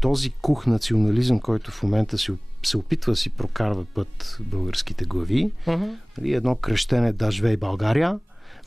този кух национализъм, който в момента се, се опитва да си прокарва път българските глави, uh-huh. едно кръщене да живее България,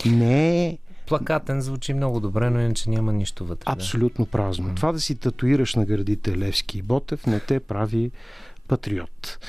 не е Плакатен звучи много добре, но иначе няма нищо вътре. Абсолютно празно. Mm. Това да си татуираш на градите Левски и Ботев не те прави патриот.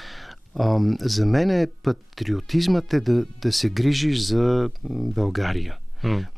Ам, за мен е патриотизмът е да, да се грижиш за България.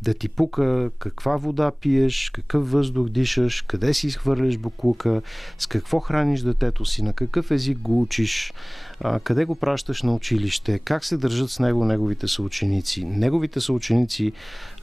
Да ти пука каква вода пиеш, какъв въздух дишаш, къде си изхвърляш буклука, с какво храниш детето си, на какъв език го учиш, а, къде го пращаш на училище, как се държат с него неговите съученици, неговите съученици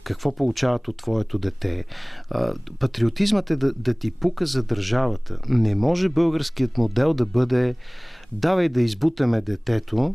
какво получават от твоето дете. А, патриотизмът е да, да ти пука за държавата. Не може българският модел да бъде давай да избутаме детето,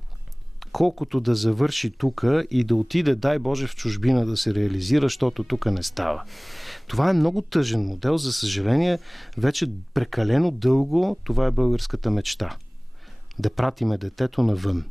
колкото да завърши тук и да отиде, дай Боже, в чужбина да се реализира, защото тук не става. Това е много тъжен модел. За съжаление, вече прекалено дълго това е българската мечта. Да пратиме детето навън.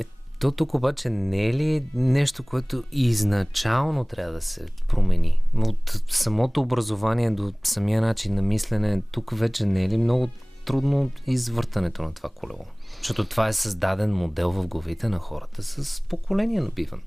Е, то тук обаче не е ли нещо, което изначално трябва да се промени? От самото образование до самия начин на мислене, тук вече не е ли много трудно извъртането на това колело? Защото това е създаден модел в главите на хората с поколение набиван.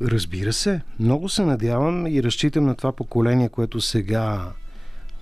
Разбира се. Много се надявам и разчитам на това поколение, което сега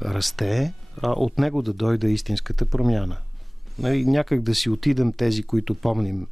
расте, а от него да дойде истинската промяна. Нали, някак да си отидем тези, които помним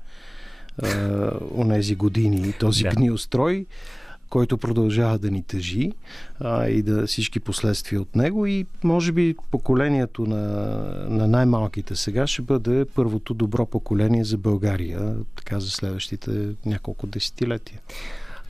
онези години и този да. гниострой, който продължава да ни тъжи а, и да всички последствия от него и може би поколението на, на най-малките сега ще бъде първото добро поколение за България, така за следващите няколко десетилетия.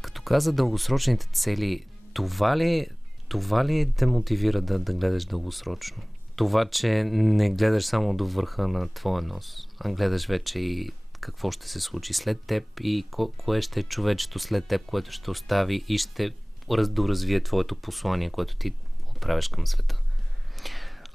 Като каза дългосрочните цели, това ли, това ли те мотивира да, да гледаш дългосрочно? Това, че не гледаш само до върха на твоя нос, а гледаш вече и какво ще се случи след теб и ко- кое ще е човечето след теб, което ще остави и ще доразвие твоето послание, което ти отправяш към света.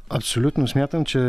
Абсолютно. Смятам, че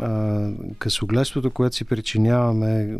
а, късогледството, което си причиняваме,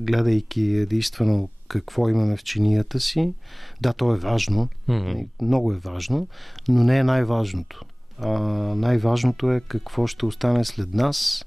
гледайки единствено какво имаме в чинията си, да, то е важно. Mm-hmm. Много е важно, но не е най-важното. А, най-важното е какво ще остане след нас,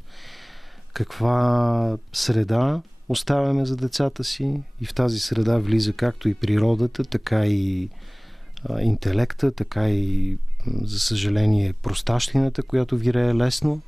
каква среда оставяме за децата си и в тази среда влиза както и природата, така и а, интелекта, така и, за съжаление, простащината, която вирее лесно,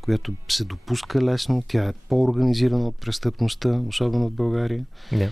която се допуска лесно. Тя е по-организирана от престъпността, особено в България. Yeah.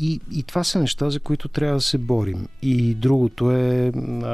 И, и това са неща, за които трябва да се борим. И другото е а,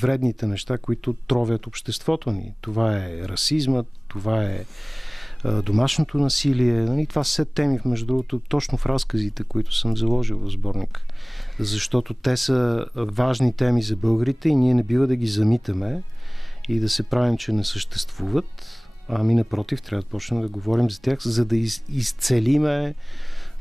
вредните неща, които тровят обществото ни. Това е расизмът, това е домашното насилие. Нали, това са теми, между другото, точно в разказите, които съм заложил в сборник. Защото те са важни теми за българите и ние не бива да ги замитаме и да се правим, че не съществуват. Ами напротив, трябва да почнем да говорим за тях, за да из, изцелиме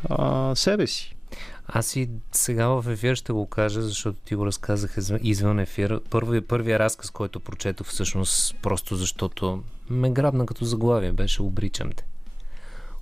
а, себе си. Аз и сега в ефир ще го кажа, защото ти го разказах извън ефир. Първият, първият разказ, който прочетох всъщност, просто защото ме грабна като заглавие, беше Обричам те.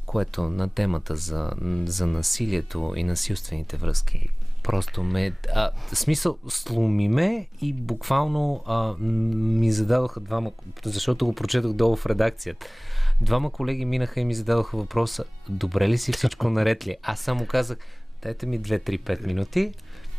Което на темата за, за насилието и насилствените връзки просто ме... А, смисъл, сломи ме и буквално а, ми зададоха двама... Защото го прочетох долу в редакцията. Двама колеги минаха и ми зададоха въпроса Добре ли си всичко наред ли? Аз само казах Дайте ми 2-3-5 минути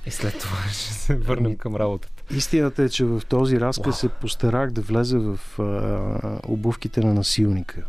И след това ще се върнем към работата. Истината е, че в този разказ се постарах да влезе в а, обувките на насилника.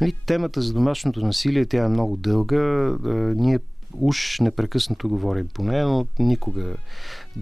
Нали, темата за домашното насилие, тя е много дълга. А, ние уж непрекъснато говорим по нея, но никога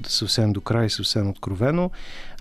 съвсем до край, съвсем откровено.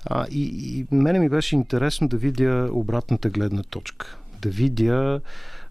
А, и, и мене ми беше интересно да видя обратната гледна точка. Да видя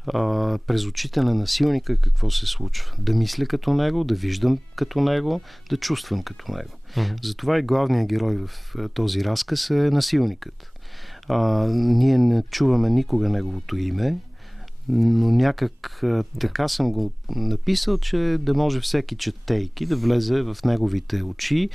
а, през очите на насилника какво се случва. Да мисля като него, да виждам като него, да чувствам като него. Mm-hmm. Затова и главният герой в този разказ е насилникът. А, ние не чуваме никога неговото име, но някак да. така съм го написал, че да може всеки четейки да влезе в неговите очи,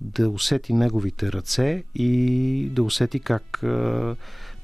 да усети неговите ръце и да усети как а,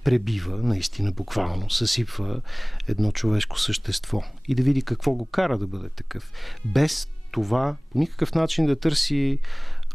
пребива, наистина буквално, съсипва едно човешко същество и да види какво го кара да бъде такъв. Без това по никакъв начин да търси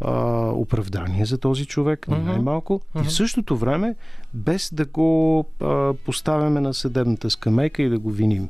а, оправдание за този човек, uh-huh. най-малко, uh-huh. и в същото време без да го а, поставяме на съдебната скамейка и да го виним.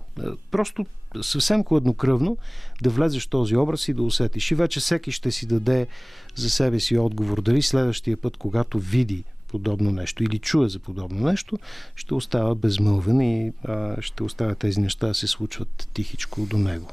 Просто съвсем хладнокръвно да влезеш в този образ и да усетиш. И вече всеки ще си даде за себе си отговор. Дали следващия път, когато види подобно нещо или чуе за подобно нещо, ще остава безмълвен и а, ще оставя тези неща да се случват тихичко до него.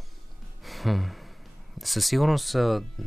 Хм. Със сигурност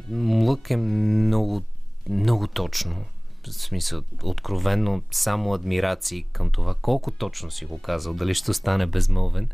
Млък е много, много точно. В смисъл, откровенно само адмирации към това. Колко точно си го казал, дали ще стане безмълвен.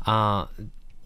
А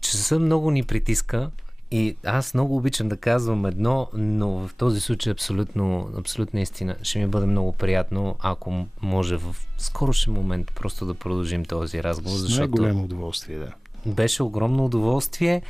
часа много ни притиска и аз много обичам да казвам едно, но в този случай абсолютно, абсолютно истина. Ще ми бъде много приятно, ако може в скорошен момент просто да продължим този разговор. С защото голямо удоволствие, да. Беше огромно удоволствие.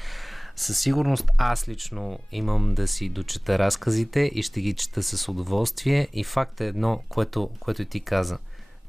Със сигурност аз лично имам да си дочета разказите и ще ги чета с удоволствие. И факт е едно, което, което ти каза.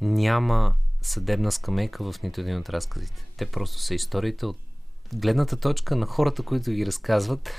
Няма съдебна скамейка в нито един от разказите. Те просто са историите от гледната точка на хората, които ги разказват.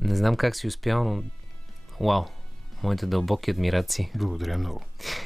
Не знам как си успял, но вау, моите дълбоки адмирации. Благодаря много.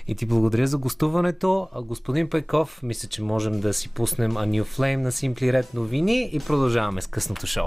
И ти благодаря за гостуването. Господин Пеков, мисля, че можем да си пуснем A New Flame на Simply Red новини и продължаваме с късното шоу.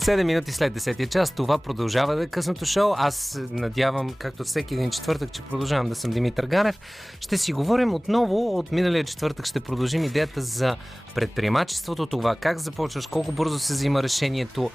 7 минути след 10 час това продължава да е късното шоу. Аз надявам, както всеки един четвъртък, че продължавам да съм Димитър Ганев. Ще си говорим отново. От миналия четвъртък ще продължим идеята за предприемачеството, това как започваш, колко бързо се взима решението,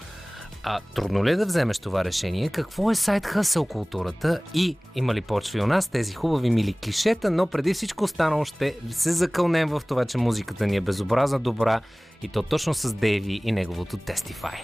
а трудно ли е да вземеш това решение? Какво е сайт Хъсъл културата и има ли почва и у нас тези хубави мили клишета, но преди всичко останало ще се закълнем в това, че музиката ни е безобразна добра и то точно с Дейви и неговото Testify.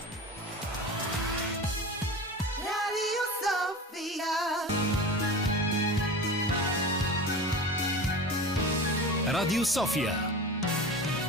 Радио София.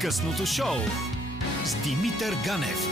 Късното шоу с Димитър Ганев.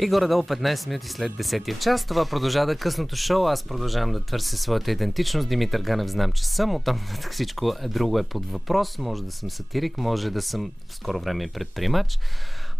И горе-долу 15 минути след 10 час. Това продължава е късното шоу. Аз продължавам да търся своята идентичност. Димитър Ганев знам, че съм. Оттам всичко друго е под въпрос. Може да съм сатирик, може да съм в скоро време и предприемач.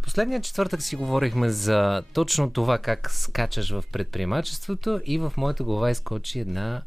Последния четвъртък си говорихме за точно това как скачаш в предприемачеството и в моята глава изкочи една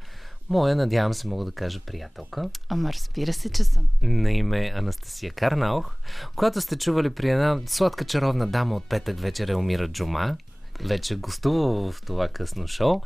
моя, надявам се, мога да кажа приятелка. Ама разбира се, че съм. На име Анастасия Карнаух, която сте чували при една сладка чаровна дама от петък вечер Елмира Джума. Вече гостува в това късно шоу.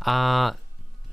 А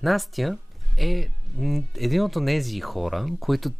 Настя е един от тези хора, които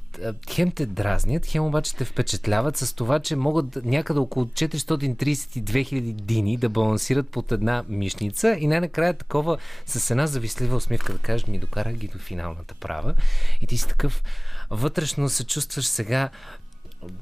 хем те дразнят, хем обаче те впечатляват с това, че могат някъде около 432 000 дини да балансират под една мишница и най-накрая такова с една завистлива усмивка да кажеш ми докара ги до финалната права. И ти си такъв вътрешно се чувстваш сега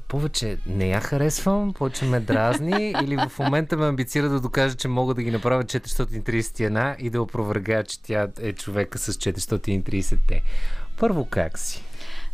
повече не я харесвам, повече ме дразни или в момента ме амбицира да докажа, че мога да ги направя 431 и да опровергая, че тя е човека с 430-те. Първо как си?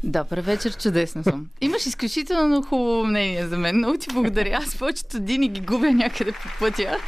Добър вечер, чудесно съм. Имаш изключително хубаво мнение за мен. Много ти благодаря. Аз повечето дни ги губя някъде по пътя.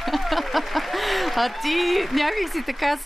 А ти някак си така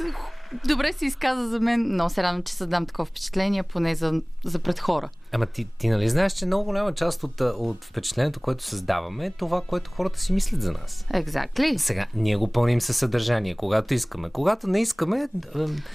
добре се изказа за мен. Много се радвам, че създам такова впечатление, поне за, за пред хора. Ама ти, ти нали знаеш, че много голяма част от, от впечатлението, което създаваме, е това, което хората си мислят за нас. Exactly. Сега, ние го пълним със съдържание, когато искаме. Когато не искаме...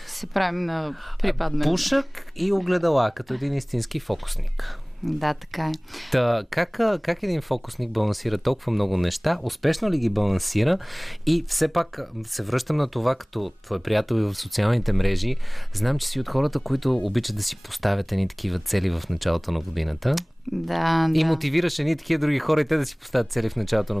Се правим на припадане. Пушък и огледала, като един истински фокусник. Да, така е. Та, как, как един фокусник балансира толкова много неща? Успешно ли ги балансира? И все пак се връщам на това, като твой приятел и в социалните мрежи. Знам, че си от хората, които обичат да си поставят едни такива цели в началото на годината. Да, И да. мотивираш едни такива други хора и те да си поставят цели в началото на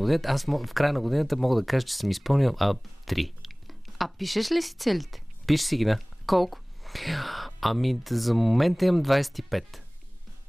годината. Аз в края на годината мога да кажа, че съм изпълнил а, три. А пишеш ли си целите? Пиш си ги, да. Колко? Ами, за момента имам 25.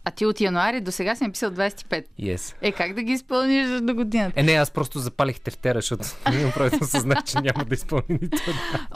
А ти от януари до сега си написал 25. Yes. Е, как да ги изпълниш до годината? Е, не, аз просто запалих тефтера, защото имам правилно съзнах, че няма да изпълни нито.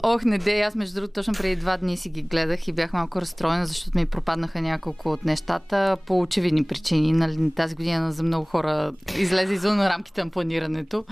Ох, не де, аз между другото точно преди два дни си ги гледах и бях малко разстроена, защото ми пропаднаха няколко от нещата по очевидни причини. Нали, тази година за много хора излезе извън рамките на планирането.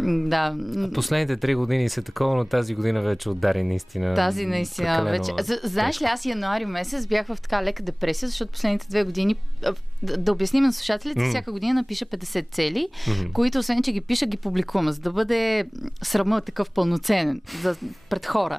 Да. Последните три години са такова, но тази година вече удари наистина. Тази наистина вече. Знаеш ли, аз януари месец бях в така лека депресия, защото последните две години, а, да, обясним на слушателите, М. всяка година напиша 50 цели, Мгм. които освен, че ги пиша, ги публикувам, за да бъде срама такъв пълноценен за, пред хора.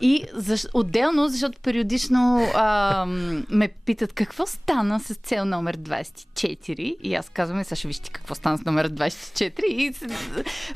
И защ, отделно, защото периодично а, ме питат какво стана с цел номер 24 и аз казвам, «Е, сега ще виж ти какво стана с номер 24 и се,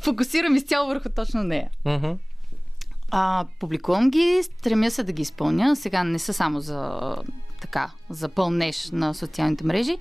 фокусирам изцяло върху точно нея. Мгм. А, публикувам ги, стремя се да ги изпълня. Сега не са само за така, за пълнеж на социалните мрежи.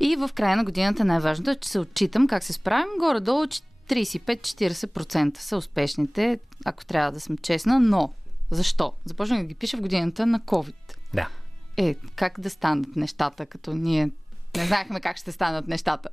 И в края на годината най-важното е, че се отчитам как се справим. Горе-долу че 35-40% са успешните, ако трябва да съм честна. Но, защо? Започнах да ги пиша в годината на COVID. Да. Е, как да станат нещата, като ние не знаехме как ще станат нещата.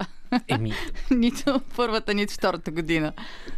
Еми, нито първата, нито втората година.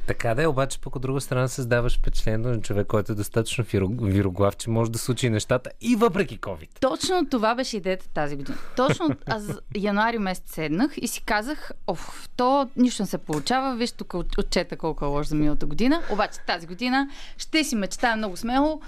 така да е, обаче пък от друга страна създаваш впечатлението на човек, който е достатъчно виро- вироглав, че може да случи нещата и въпреки COVID. Точно това беше идеята тази година. Точно аз януари месец седнах и си казах, оф, то нищо не се получава, виж тук от- отчета колко е лош за миналата година, обаче тази година ще си мечтая много смело.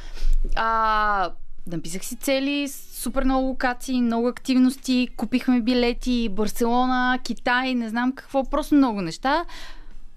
А, написах си цели, супер много локации, много активности, купихме билети, Барселона, Китай, не знам какво, просто много неща.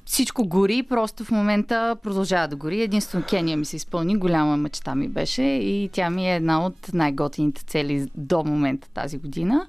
Всичко гори, просто в момента продължава да гори. Единствено Кения ми се изпълни, голяма мечта ми беше и тя ми е една от най-готините цели до момента тази година.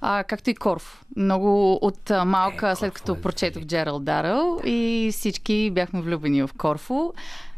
А, както и Корф. Много от а, малка, Е, след като е прочетох Джерал Даръл и всички бяхме влюбени в Корфу.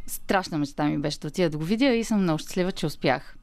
Страшна мечта ми беше да отида да го видя и съм много щастлива, че успях.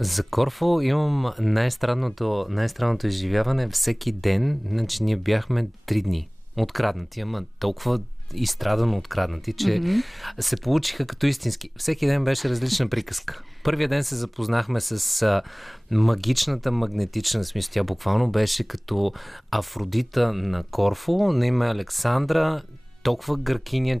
За Корфо имам най-странното, най-странното изживяване. Всеки ден, значи ние бяхме три дни откраднати, ама толкова изстрадано откраднати, че mm-hmm. се получиха като истински. Всеки ден беше различна приказка. Първия ден се запознахме с а, магичната магнетична смисъл. Тя буквално беше като Афродита на Корфо, на име Александра, толкова гъркиня,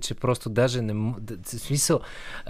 че просто даже не... В смисъл,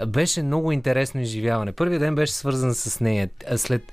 беше много интересно изживяване. Първият ден беше свързан с нея. След,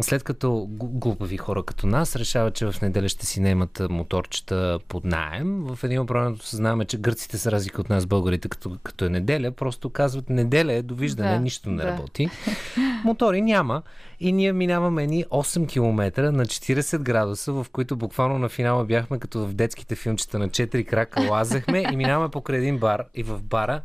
след като глупави хора като нас решават, че в неделя ще си наемат моторчета под найем, в един момент съзнаваме, че гърците са разлика от нас, българите, като, като е неделя, просто казват неделя е довиждане, Да, нищо не да. работи. Мотори няма и ние минаваме ни 8 км на 40 градуса, в които буквално на финала бяхме като в детските филмчета на 4 крака лазехме и минаваме покрай един бар и в бара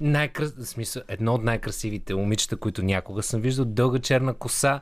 най-крас... в смисъл, едно от най-красивите момичета, които някога съм виждал, дълга черна коса,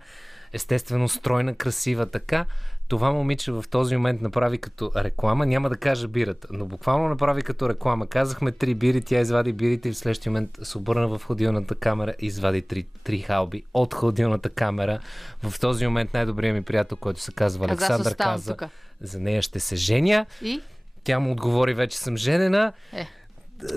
естествено стройна, красива така. Това момиче в този момент направи като реклама, няма да кажа бирата, но буквално направи като реклама. Казахме три бири, тя извади бирите и в следващия момент се обърна в ходилната камера и извади три, три халби от ходилната камера. В този момент най-добрият ми приятел, който се казва Аз аз Александър, каза, тука. за нея ще се женя. И? Тя му отговори, вече съм женена. Е.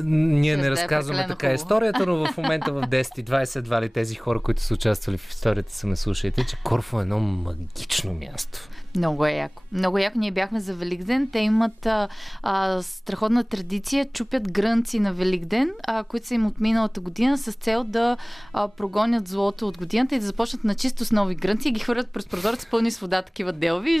Ние не е разказваме така хубаво. историята, но в момента в 10-20 едва ли тези хора, които са участвали в историята, са ме слушайте, че Корфо е едно магично място. Много е яко. Много яко. Ние бяхме за Великден. Те имат а, а, страхотна традиция. Чупят грънци на Великден, а, които са им от миналата година с цел да а, прогонят злото от годината и да започнат на чисто с нови грънци и ги хвърлят през прозорец пълни с вода, такива делви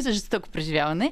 за жестоко преживяване.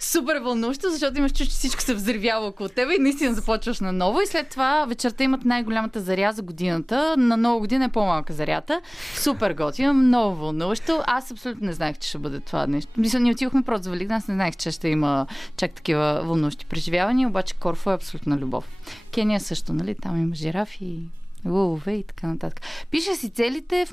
Супер вълнуващо, защото имаш чувство, че всичко се взривява около теб и наистина започваш на ново. И след това вечерта имат най-голямата заря за годината. На нова година е по-малка зарята. Супер готино, много вълнуващо. Аз абсолютно не знаех, че ще бъде това нещо. Ние отидохме просто за Великден, аз не знаех, че ще има чак такива вълнуващи преживявания, обаче Корфо е абсолютна любов. Кения също, нали? Там има жирафи, лъвове и така нататък. Пиша си целите, в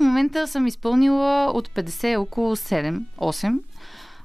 момента съм изпълнила от 50 около 7-8.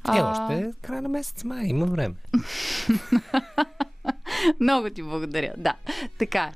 Е, още е край на месец май, има време. Много ти благодаря. Да, така е.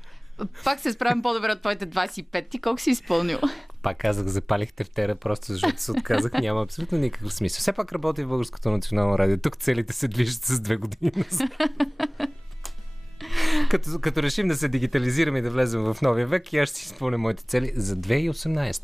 Пак се справим по-добре от твоите 25. Ти колко си изпълнил? Пак казах, запалих тефтера, просто защото се отказах. Няма абсолютно никакъв смисъл. Все пак работи в Българското национално радио. Тук целите се движат с две години. като, като решим да се дигитализираме и да влезем в новия век, и аз ще си изпълня моите цели за 2018.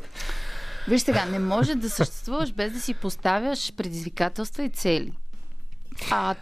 Виж сега, не може да съществуваш без да си поставяш предизвикателства и цели. А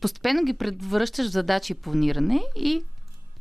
постепенно ги превръщаш в задачи и планиране и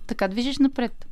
така движиш напред.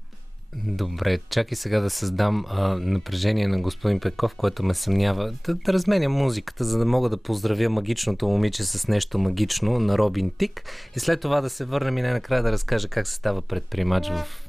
Добре, чакай сега да създам а, напрежение на господин Пеков, което ме съмнява. Да, да разменя музиката, за да мога да поздравя магичното момиче с нещо магично на Робин Тик и след това да се върнем и накрая да разкажа как се става предприемач в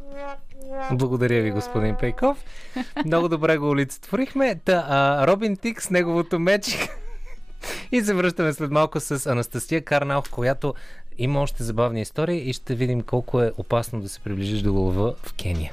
благодаря ви, господин Пейков. Много добре го олицетворихме. Та, а, Робин Тик с неговото мечик. И се връщаме след малко с Анастасия Карнал, която има още забавни истории и ще видим колко е опасно да се приближиш до лъва в Кения.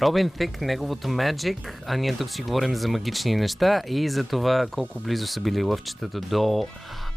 Робин Тик, неговото Magic, а ние тук си говорим за магични неща и за това колко близо са били лъвчетата до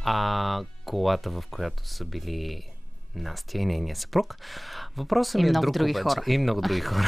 а, колата, в която са били Настя и нейния съпруг. Въпросът ми е друг други обаче. хора. И много други хора.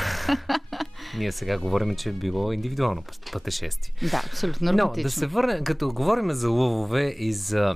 Ние сега говорим, че е било индивидуално пътешествие. Да, абсолютно Но да се върне, като говорим за лъвове и за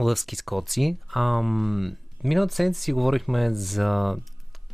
лъвски скоци, ам, миналата седмица си говорихме за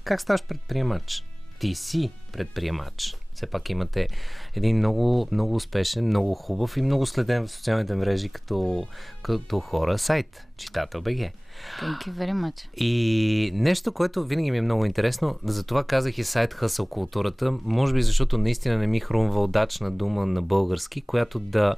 как ставаш предприемач. Ти си предприемач. Все пак имате един много, много успешен, много хубав и много следен в социалните мрежи като, като хора сайт, читател БГ. Thank you very much. И нещо, което винаги ми е много интересно, затова казах и сайт Хъсъл културата, може би защото наистина не ми хрумва удачна дума на български, която да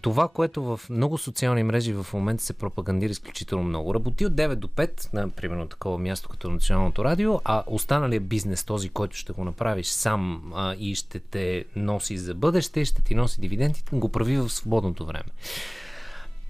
това, което в много социални мрежи в момента се пропагандира изключително много. Работи от 9 до 5 на примерно такова място като Националното радио, а останалият бизнес, този, който ще го направиш сам а, и ще те носи за бъдеще, ще ти носи дивидендите, го прави в свободното време.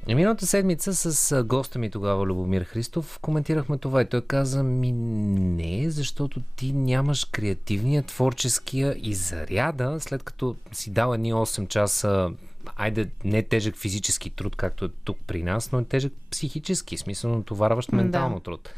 Миналата седмица с госта ми тогава, Любомир Христов, коментирахме това и той каза ми не, защото ти нямаш креативния, творческия и заряда, след като си дал едни 8 часа айде не тежък физически труд, както е тук при нас, но е тежък психически, смисъл натоварващ ментално Да. труд.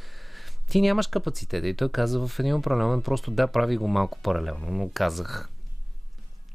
Ти нямаш капацитета и той каза в един определен просто да, прави го малко паралелно, но казах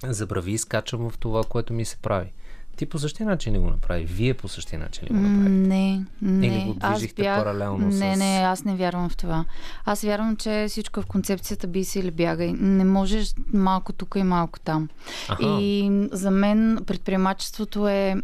забрави и скачам в това, което ми се прави. Ти по същия начин ли го направи? Вие по същия начин ли го направи? Не, не. Или го движихте бях... паралелно Не, с- не, аз не вярвам в това. Аз вярвам, че всичко в концепцията би се или бягай. Не можеш малко тук и малко там. Аха. И за мен предприемачеството е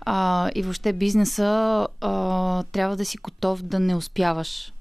а, и въобще бизнеса а, трябва да си готов да не успяваш.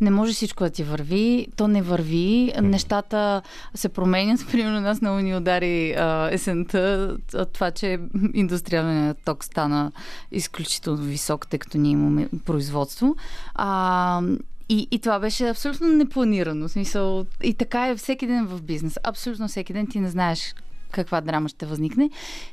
Не може всичко да ти върви, то не върви, нещата се променят. Примерно нас много ни удари а, есента а, това, че индустриалният ток стана изключително висок, тъй като ние имаме производство. А, и, и това беше абсолютно непланирано. В смисъл, и така е всеки ден в бизнес. Абсолютно всеки ден ти не знаеш каква драма ще възникне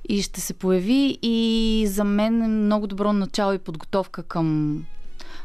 и ще се появи. И за мен е много добро начало и подготовка към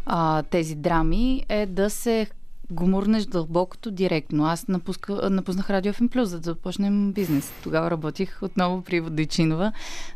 а, тези драми е да се гумурнеш дълбокото директно. Аз напуска, напуснах Радио FM Plus, за да започнем бизнес. Тогава работих отново при Водойчинова,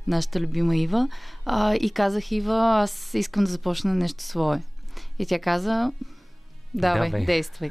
нашата любима Ива. А, и казах, Ива, аз искам да започна нещо свое. И тя каза, давай, Давай. действай.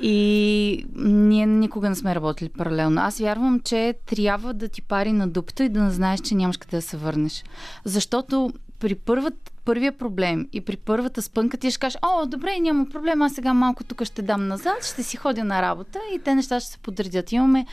И ние никога не сме работили паралелно. Аз вярвам, че трябва да ти пари на дупето и да не знаеш, че нямаш къде да се върнеш. Защото при първат, първия проблем и при първата спънка ти ще кажеш, о, добре, няма проблем, аз сега малко тук ще дам назад, ще си ходя на работа и те неща ще се подредят. Имаме,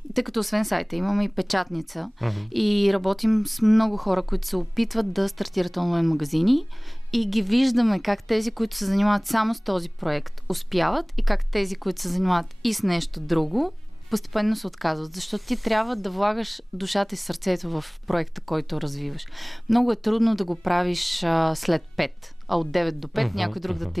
тъй като освен сайта, имаме и печатница и работим с много хора, които се опитват да стартират онлайн магазини и ги виждаме как тези, които се занимават само с този проект, успяват и как тези, които се занимават и с нещо друго, постепенно се отказват, защото ти трябва да влагаш душата и сърцето в проекта, който развиваш. Много е трудно да го правиш а, след 5, а от 9 до 5 Мгм, някой друг да мгм, те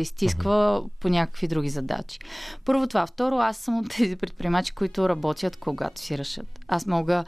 изтисква по някакви други задачи. Първо това. Второ, аз съм от тези предприемачи, които работят когато си решат. Аз мога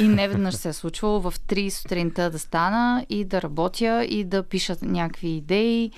и не веднъж се е случвало в 3 сутринта да стана и да работя и да пиша някакви идеи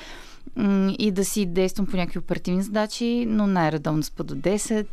и да си действам по някакви оперативни задачи, но най-редовно спа до 10.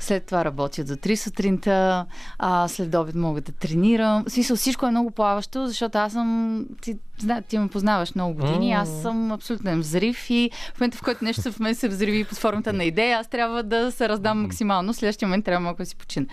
След това работя до 3 сутринта, а след обед мога да тренирам. В смисъл, всичко е много плаващо, защото аз съм... Ти, зна, ти ме познаваш много години, аз съм абсолютно взрив и в момента, в който нещо в мен се взриви под формата на идея, аз трябва да се раздам максимално. В следващия момент трябва малко да си почина.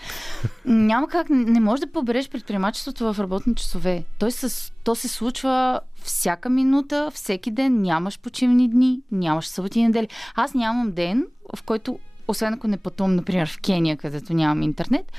Няма как, не можеш да побереш предприемачеството в работни часове. Той се, то се случва всяка минута, всеки ден, нямаш почивни дни, нямаш съботи и недели. Аз нямам ден, в който освен ако не пътувам, например, в Кения, където нямам интернет,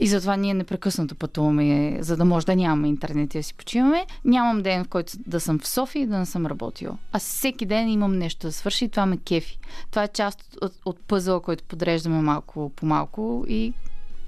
и затова ние непрекъснато пътуваме, за да може да нямаме интернет и да си почиваме, нямам ден, в който да съм в София и да не съм работила. Аз всеки ден имам нещо да свърши и това ме кефи. Това е част от, от пъзъла, който подреждаме малко по малко и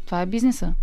това е бизнеса.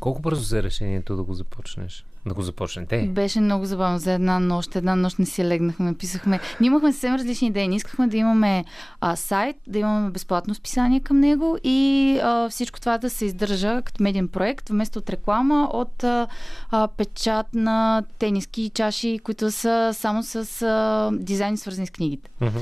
Колко бързо взе решението да го започнеш? Да го започнете? Беше много забавно за една нощ. Една нощ не си легнахме, писахме. Ние имахме съвсем различни идеи. Ние искахме да имаме а, сайт, да имаме безплатно списание към него и а, всичко това да се издържа като медиен проект, вместо от реклама, от а, а, печат на тениски чаши, които са само с а, дизайни, свързани с книгите. Мгм.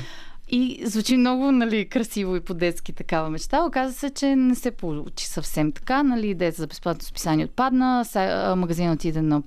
И звучи много нали, красиво и по-детски такава мечта. Оказа се, че не се получи съвсем така. Нали, идеята за безплатно списание отпадна. Магазинът отиде на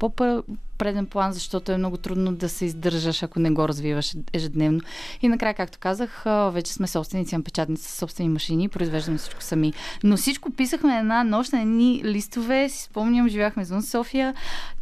по-преден план, защото е много трудно да се издържаш, ако не го развиваш ежедневно. И накрая, както казах, вече сме собственици на печатници с собствени машини, произвеждаме всичко сами. Но всичко писахме една нощ на едни листове, си спомням, живяхме извън София,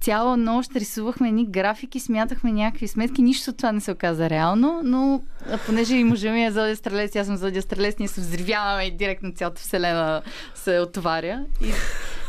цяла нощ рисувахме едни графики, смятахме някакви сметки, нищо от това не се оказа реално, но понеже и мъжа ми е зодия стрелец, аз съм зодия стрелец, ние се взривяваме и директно цялата вселена се отваря и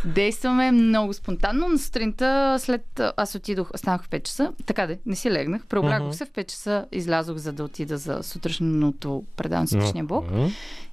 действаме много спонтанно. На сутринта след аз отидох, станах в 5 часа, така де, не си легнах, преоблякох Мгм. се, в 5 часа излязох за да отида за сутрешното предаване с утрешния блок. Мгм.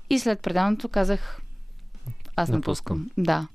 И след предаването казах, аз Напускам. напускам. Да.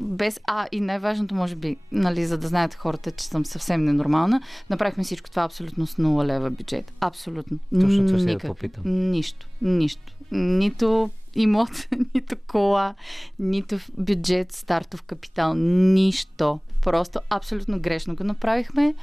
Без А и най-важното, може би, нали, за да знаят хората, че съм съвсем ненормална, направихме всичко това абсолютно с 0 лева бюджет. Абсолютно. Точно това ще да попитам. Нищо. Нищо. Нито имот, нито кола, нито бюджет, стартов капитал. Нищо. Просто абсолютно грешно го направихме.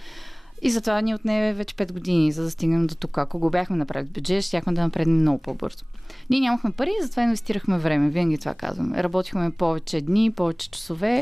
И затова ни отне вече 5 години, за да стигнем до тук. Ако го бяхме направили бюджет, щяхме да напреднем много по-бързо. Ние нямахме пари, затова инвестирахме време. Винаги това казвам. Работихме повече дни, повече часове,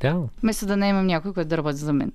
Да. вместо да не имам някой, който да работи за мен.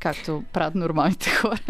Както правят нормалните хора.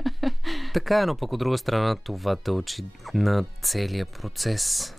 Така е, но пък от друга страна това те учи на целия процес.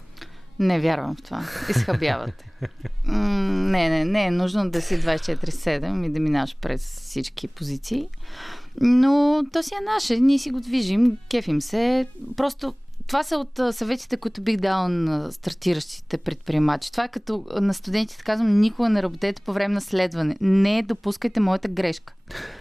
Не вярвам в това. Изхабявате. Не, не, не е нужно да си 24-7 и да минаш през всички позиции. Но то си е наше. Ние си го движим, кефим се. Просто това са от съветите, които бих дала на стартиращите предприемачи. Това е като на студентите казвам, никога не работете по време на следване. Не допускайте моята грешка.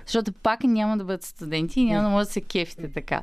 Защото пак няма да бъдат студенти и няма да може да се кефите така.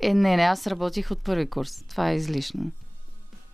Е, не, не, аз работих от първи курс. Това е излишно.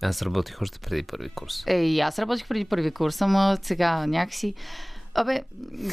Аз работих още преди първи курс. Е, и аз работих преди първи курс, ама сега някакси... Абе,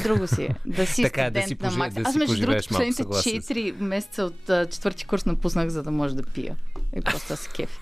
друго си е. Да си Така е, да студент си на пожи- макс. да Аз между другото последните съгласен съм. 4 месеца от а, четвърти курс напуснах, за да може да пия. И просто да се кефи.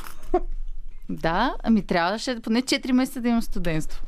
Да, ами трябваше поне 4 месеца да имам студентство.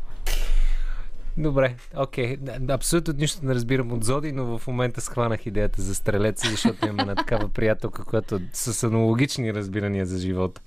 Добре, окей. Да, Абсолютно нищо не разбирам от Зоди, но в момента схванах идеята за стрелеца, защото имам една такава приятелка, която е с аналогични разбирания за живота.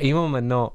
Имам едно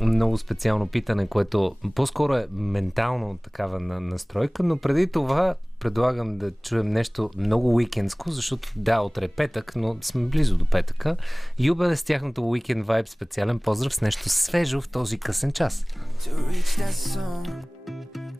много специално питане, което по-скоро е ментално такава на- настройка, но преди това предлагам да чуем нещо много уикендско, защото да, утре е петък, но сме близо до петъка. Юбе с тяхното уикенд вайб специален поздрав с нещо свежо в този късен час.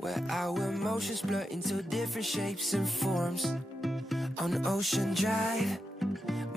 where our emotions blur into different shapes and forms. On Ocean Drive,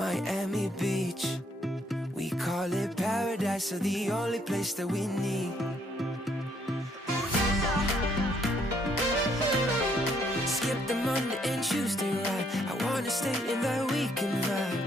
Miami Beach, we call it paradise, so the only place that we need. Skip the Monday and Tuesday ride. I wanna stay in that weekend vibe.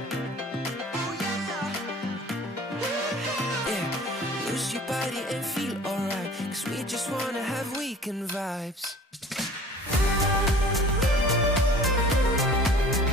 Yeah, lose your body and feel alright. Cause we just wanna have weekend vibes.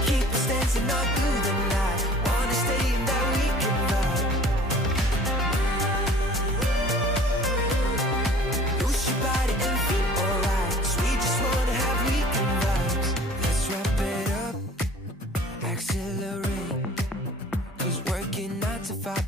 Keep us dancing all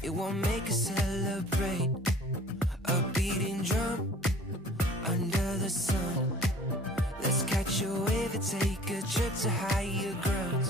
it won't make us celebrate. A beating drum under the sun. Let's catch a wave and take a trip to higher grounds.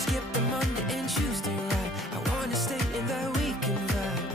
Skip the Monday and Tuesday right. I wanna stay in that weekend vibe.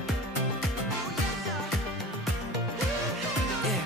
Yeah,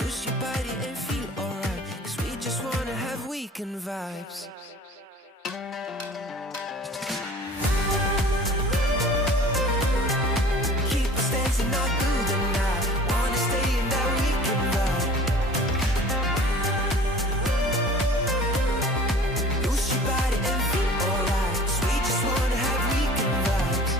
lose your body and feel alright. Cause we just wanna have weekend vibes.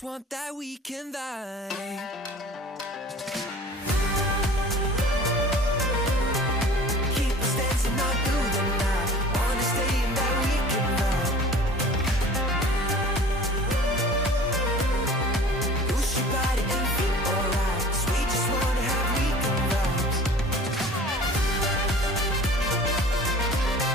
Just want that weekend vibe.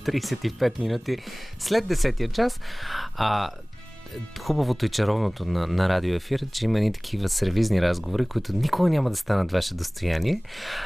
35 минути след 10-я час. А, хубавото и чаровното на, на радио ефир, е, че има ни такива сервизни разговори, които никога няма да станат ваше достояние.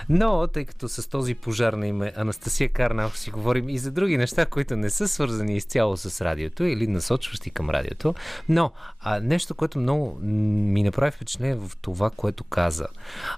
Но, тъй като с този пожар на име Анастасия Карнал си говорим и за други неща, които не са свързани изцяло с радиото или насочващи към радиото. Но, а, нещо, което много ми направи впечатление в това, което каза.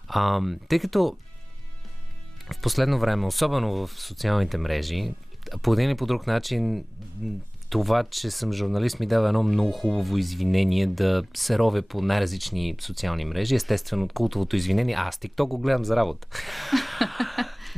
А, тъй като в последно време, особено в социалните мрежи, по един или по друг начин това, че съм журналист, ми дава едно много хубаво извинение да се ровя по най-различни социални мрежи. Естествено, от култовото извинение. А, аз TikTok го гледам за работа.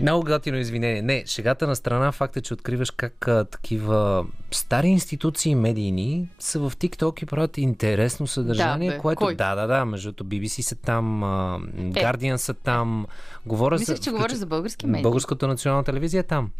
Много готино извинение. Не, шегата на страна, факт е, че откриваш как а, такива стари институции медийни са в TikTok и правят интересно съдържание, Да, бе, което... кой? Да, да, да, между BBC са там, а, Guardian са там. Говоря Мислех, че говориш за български медии. Българската национална телевизия е там.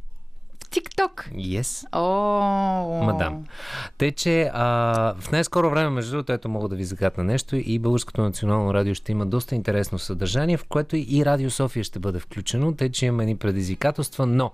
Тикток. Yes. О, Мадам. Тъй, че а, в най-скоро време, между другото, ето мога да ви загадна нещо и Българското национално радио ще има доста интересно съдържание, в което и Радио София ще бъде включено, тъй, че имаме едни предизвикателства, но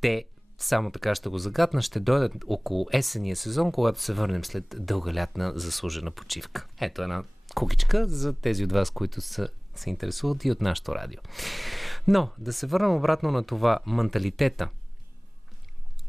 те само така ще го загадна, ще дойдат около есения сезон, когато се върнем след дълга лятна заслужена почивка. Ето една кукичка за тези от вас, които са, се интересуват и от нашото радио. Но, да се върнем обратно на това менталитета –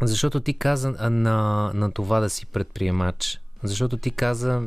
защото ти каза на, на това да си предприемач. Защото ти каза,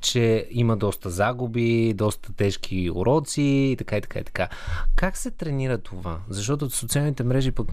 че има доста загуби, доста тежки уроци и така и така и така. Как се тренира това? Защото социалните мрежи пък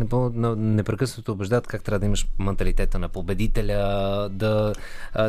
непрекъснато убеждат как трябва да имаш менталитета на победителя, да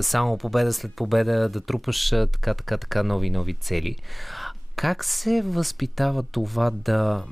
само победа след победа, да трупаш така, така, така нови нови цели. Как се възпитава това да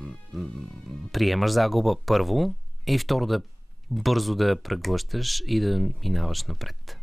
приемаш загуба първо и второ да бързо да я преглъщаш и да минаваш напред.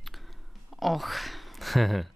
Ох.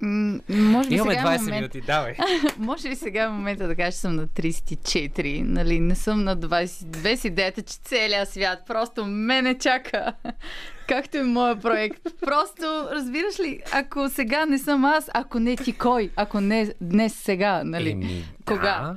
М, Може би Имаме сега 20 е момент... минути, давай. Може ли сега е момента да кажа, че съм на 34, нали? Не съм на 22 с идеята, че целият свят просто мене чака. Както и моя проект. Просто, разбираш ли, ако сега не съм аз, ако не ти кой, ако не днес сега, нали? Еми, Кога?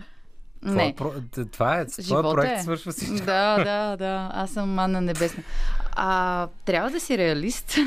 Не. Това, това е, Живота проект е. свършва всичко. Да, да, да. Аз съм манна небесна. А, трябва да си реалист.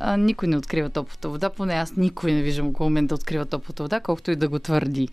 А, никой не открива топлата вода, поне аз никой не виждам около мен да открива топлата вода, колкото и да го твърди.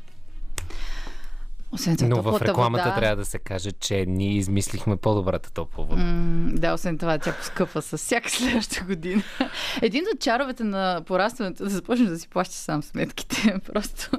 Освен това, Но в рекламата вода, трябва да се каже, че ние измислихме по-добрата топла вода. М, да, освен това, тя поскъпва с всяка следваща година. Един от чаровете на порастването е да започнеш да си плащаш сам сметките. Просто.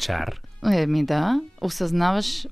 Чар. Еми да, осъзнаваш,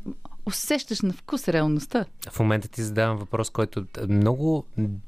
усещаш на вкус реалността. В момента ти задавам въпрос, който много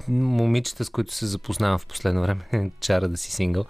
момичета, с които се запознавам в последно време, чара да си сингъл,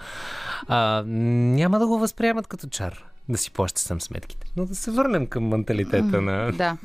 а, няма да го възприемат като чар. да си плаща сам сметките. Но да се върнем към менталитета на... Да.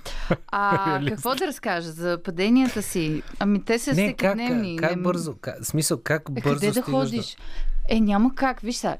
А какво да разкажа за паденията си? Ами те са Не, как, как, Не- бързо, как, смисъл, как Е, бързо къде да ходиш? Е, няма как. Виж сега.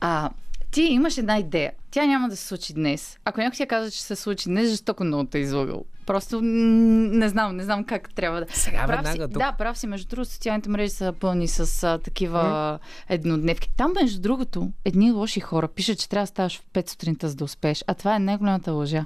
А, ти имаш една идея. Тя няма да се случи днес. Ако някой ти каза, че се случи днес, жестоко много те е излагал. Просто не знам, не знам как трябва да. Сега прав веднага си, тук. Да, прав си. Между другото, социалните мрежи са пълни с а, такива еднодневки. Там, между другото, едни лоши хора пишат, че трябва да ставаш в 5 сутринта, за да успееш. А това е най-голямата лъжа.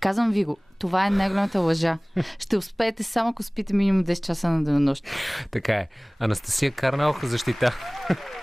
Казвам ви го. Това е най-голямата лъжа. Ще успеете само ако спите минимум 10 часа на денонощ. Така е. Анастасия Карналха защита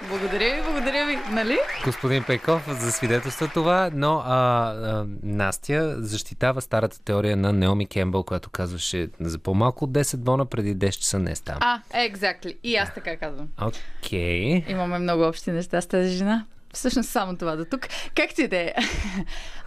Благодаря ви, благодаря ви. Нали? господин Пейков за свидетелства това, но а, а, Настя защитава старата теория на Неоми Кембъл, която казваше за по-малко от 10 бона преди 10 часа не става. А, exactly. И аз така казвам. Окей. Имаме много общи неща с тази жена. Всъщност само това до тук. Както и да е.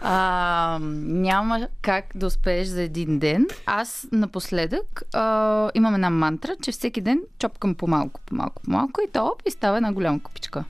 А, няма как да успееш за един ден. Аз напоследък а, имам една мантра, че всеки ден чопкам по-малко, по-малко, по-малко и то и става една голяма купичка.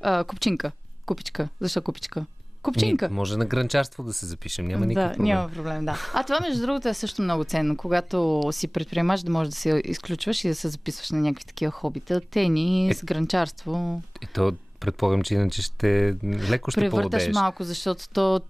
А, купчинка. Купичка. Защо купичка? Купчинка. Ние може на гранчарство да се запишем, няма никакъв да, проблем. няма проблем, да. А това, между другото, е също много ценно. Когато си предприемач, да можеш да се изключваш и да се записваш на някакви такива хобита, тенис, гранчарство. И то предполагам, че иначе ще леко ще Превърташ поводееш. малко, защото то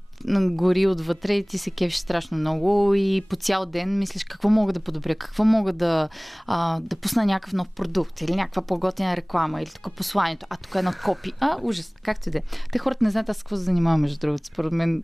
гори отвътре и ти се кефиш страшно много и по цял ден мислиш какво мога да подобря, какво мога да, а, да пусна някакъв нов продукт или някаква по-готина реклама или тук посланието, а тук е едно копи. А, ужас, както и да е. Те хората не знаят аз какво се занимавам, между другото. Според мен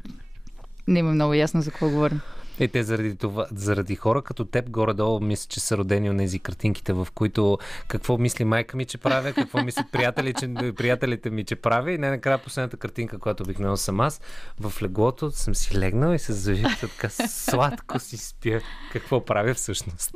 не има много ясно за какво говорим. И те заради, това, заради хора като теб горе-долу мисля, че са родени от тези картинките, в които какво мисли майка ми, че правя, какво мислят приятели, че, приятелите ми, че правя. И най-накрая последната картинка, която обикновено съм аз, в леглото съм си легнал и се завих така сладко си спя. Какво правя всъщност?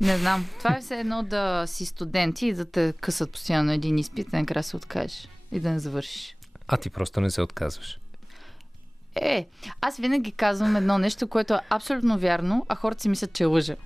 Не знам. Това е все едно да си студент и да те късат постоянно един изпит, и накрая се откажеш и да не завършиш. А ти просто не се отказваш. Е, аз винаги казвам едно нещо, което е абсолютно вярно, а хората си мислят, че е лъжа.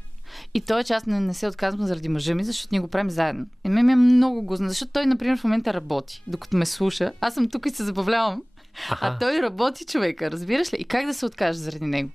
И той, че аз не, не се отказвам заради мъжа ми, защото ние го правим заедно. И ме ми е много гузно, защото той, например, в момента работи, докато ме слуша. Аз съм тук и се забавлявам. А той работи човека, разбираш ли? И как да се откажа заради него?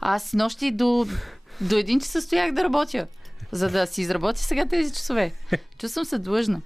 Аз нощи до, до един часа стоях да работя, за да си изработя сега тези часове. Чувствам се длъжна.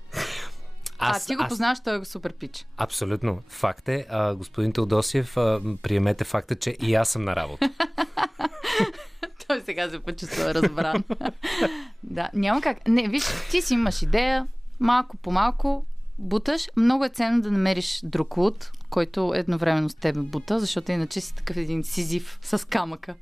Аз, а ти го аз, познаваш, той е супер пич. Абсолютно. Факт е, а, господин Теодосиев, а, приемете факта, че и аз съм на работа. Той сега се почувства разбран. да, няма как. Не, виж, ти си имаш идея, малко по малко буташ. Много е ценно да намериш друг луд, който едновременно с тебе бута, защото иначе си такъв един сизив с камъка.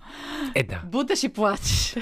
Е, да. Буташ и плачеш.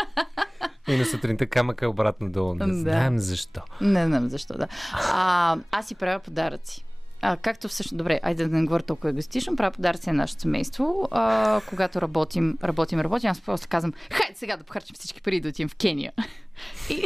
И на сутринта камъка е обратно долу. Не Да. знаем защо. Не знам защо, да. А, аз си правя подаръци. А, както всъщност, добре, айде да не говоря толкова егоистично, правя подаръци на нашето семейство. А, когато работим, работим, работим, аз просто казвам, хайде сега да похарчим всички пари да отидем в Кения. И,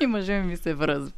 и мъжа ми се връзва.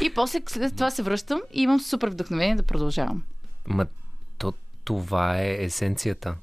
И после след това се връщам и имам супер вдъхновение да продължавам. Ма то, това е есенцията.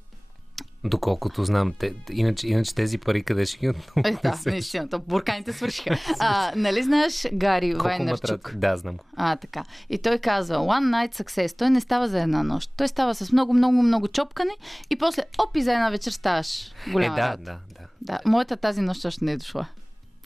Доколкото знам. Те, иначе, иначе тези пари къде ще ги Е, да, наистина, то бурканите свършиха. А, нали знаеш Гари Колко Вайнерчук? матрат? Да, знам. А, така. И той казва, one night success. Той не става за една нощ. Той става с много, много, много чопкане и после, оп, и за една вечер ставаш Е, голяма да, работа. да, да. да. Моята тази нощ още не е дошла.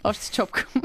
Още чопкам.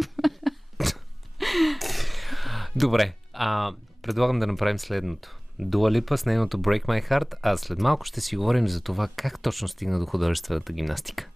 Добре, а, предлагам да направим следното. Дуа Липа с нейното Break My Heart, а след малко ще си говорим за това как точно стигна до художествената гимнастика.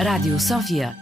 Радио София.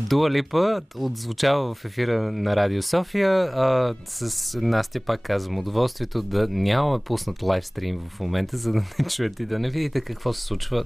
Дуа Липа отзвучава в ефира на Радио София. А, с Настя пак казвам удоволствието да нямаме пуснат лайвстрим в момента, за да не чуете и да не видите какво се случва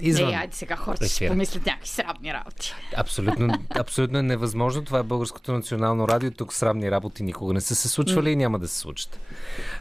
извън. Не, айде сега хората ще помислят някакви срамни работи. Абсолютно, абсолютно е невъзможно. Това е Българското национално радио. Тук срамни работи никога не са се случвали и няма да се случат.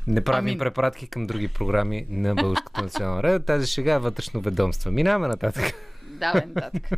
Не правим Амин. препратки към други програми на Българското национално радио. Тази шега е вътрешно ведомство. Минаваме нататък. Давай нататък.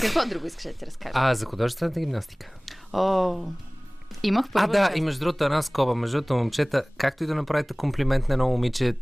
Какво друго искаш да ти разкажа? А, за художествената гимнастика. О, имах първа А, да, част. и между другото една скоба. Между другото, момчета, както и да направите комплимент на едно момиче,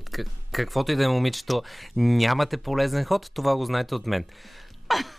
каквото и да е момичето, нямате полезен ход, това го знаете от мен.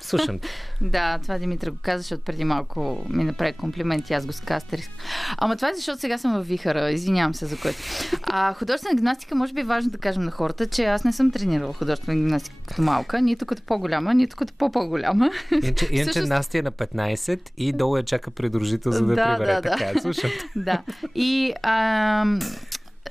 Слушам те. Да, това Димитър го каза, защото преди малко ми направи комплимент и аз го скастерих. Ама това е защото сега съм в вихара. Извинявам се за което. А художествена гимнастика, може би е важно да кажем на хората, че аз не съм тренирала художествена гимнастика като малка, нито като по-голяма, нито като по-по-голяма. Иначе, иначе Всъщност- е на 15 и долу я чака придружител, за да, Да, прибере. да, да. така, е, слушам. да. И, а,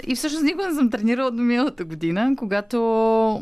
и всъщност никога не съм тренирала до миналата година, когато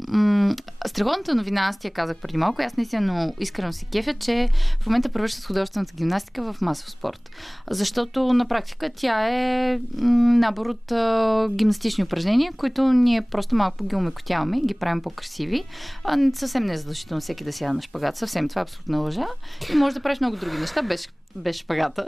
м- страхотната новина, аз ти я казах преди малко, аз наистина искрено си кефя, че в момента превръщат художествената гимнастика в масов спорт. Защото на практика тя е набор от а, гимнастични упражнения, които ние просто малко ги умекотяваме ги правим по-красиви. А, съвсем не е задължително всеки да сяда на шпагат. Съвсем това е абсолютна лъжа. И може да правиш много други неща без, без шпагата.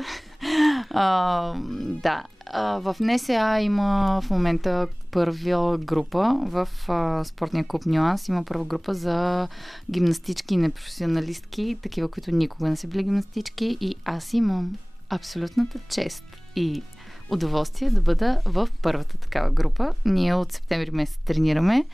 А, да. А, в НСА има в момента първа група в а, спортния клуб Нюанс. Има първа група за гимнастички и непрофесионалистки, такива, които никога не са били гимнастички. И аз имам абсолютната чест и удоволствие да бъда в първата такава група. Ние от септември месец тренираме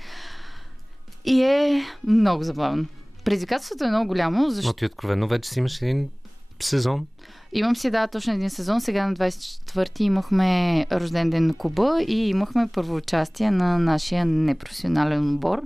и е много забавно. Предизвикателството е много голямо, Но защото ти откровено вече си имаш един сезон. Имам си, да, точно един сезон. Сега на 24-ти имахме рожден ден на Куба и имахме първо участие на нашия непрофесионален отбор.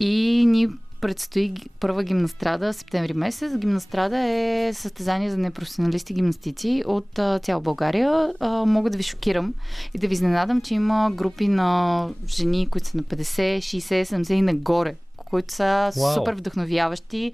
И ни предстои първа гимнастрада септември месец. Гимнастрада е състезание за непрофесионалисти гимнастици от а, цяла България. А, мога да ви шокирам и да ви изненадам, че има групи на жени, които са на 50, 60, 70 и нагоре които са Вау. супер вдъхновяващи,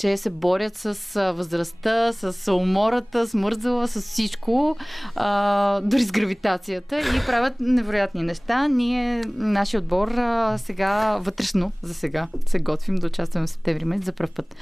че се борят с възрастта, с умората, с мързала, с всичко, а, дори с гравитацията и правят невероятни неща. Ние, нашия отбор, а, сега вътрешно, за сега, се готвим да участваме в септември месец за първ път.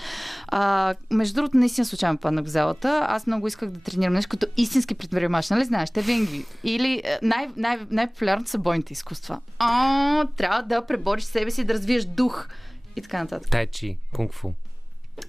А, между другото, наистина случайно паднах в залата. Аз много исках да тренирам нещо като истински предприемач, нали знаеш? Те винаги. Или е, най- най- най-популярното са бойните изкуства. А, трябва да пребориш себе си, да развиеш дух и така нататък Тайчи, кунг-фу.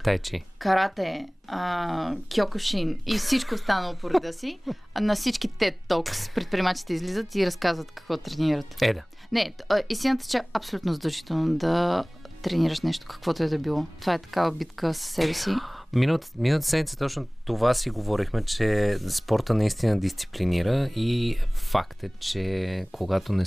Тайчи. карате, а, кьокушин и всичко останало по реда си. На всички TED Talks предприемачите излизат и разказват какво тренират. Е, да. Не, истината, че е абсолютно задължително да тренираш нещо, каквото е да било. Това е такава битка с себе си. Миналата, миналата седмица точно това си говорихме, че спорта наистина дисциплинира и факт е, че когато не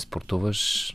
спортуваш,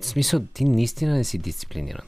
в смисъл ти наистина не си дисциплиниран.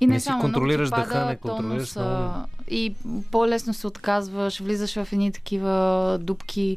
И не, Не си само, много контролираш дъха, не контролираш тонуса много. И по-лесно се отказваш, влизаш в едни такива дупки.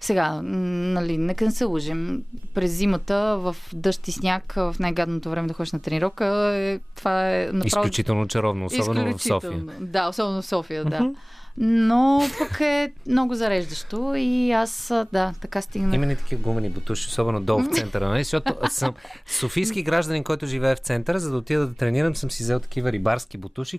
Сега, нали, нека не се лъжим. През зимата, в дъжд и сняг, в най-гадното време да ходиш на тренировка, е, това е направо Изключително чаровно, особено в София. Изключително. Да, особено в София, да. Но пък е много зареждащо и аз, да, така стигнах. Има ни такива гумени бутуши, особено долу в центъра, нали? Защото съм софийски гражданин, който живее в центъра, за да отида да тренирам, съм си взел такива рибарски бутуши,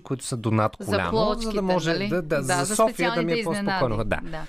които са до над За коляно, плочките, за да може нали? да, да, за, София да ми е по-спокойно. Да. да.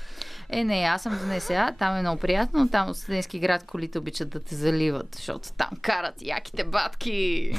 Е, не, аз съм НСА, там е много приятно, там от студентски град колите обичат да те заливат, защото там карат яките батки.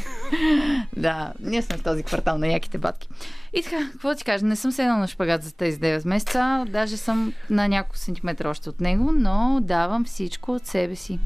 да, ние сме в този квартал на яките батки. И така, какво ти кажа, не съм седнала на шпагат за тези 9 месеца, даже съм на няколко сантиметра още от него, но давам всичко от себе си.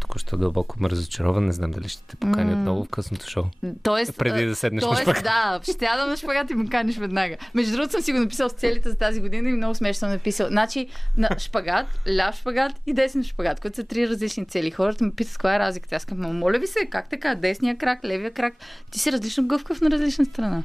Току-що дълбоко ме разочарован, не знам дали ще те покани отново в късното шоу. Тоест, Преди да седнеш на тоест, шпагат. Да, ще сядам на шпагат и ме каниш веднага. Между другото съм си го написал с целите за тази година и много смешно съм написал. Значи на шпагат, ляв шпагат и десен шпагат, които са три различни цели. Хората ме питат каква е разликата. Аз казвам, моля ви се, как така? Десния крак, левия крак. Ти си различно гъвкав на различна страна.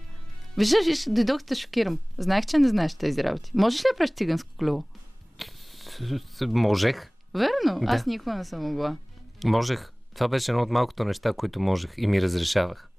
Виждаш, виж, дойдох да шокирам. Знаех, че не знаеш тези работи. Можеш ли да правиш циганско колело? Можех. Верно, Да. аз никога не съм могла. Можех. Това беше едно от малкото неща, които можех и ми разрешавах.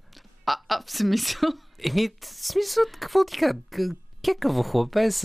А, а в смисъл? Еми, в смисъл, какво ти кажа? Кекаво хлапе с...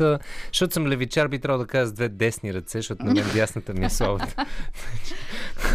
а, Защото съм левичар, би трябвало да кажа с две десни ръце, защото на мен дясната ми е слабата.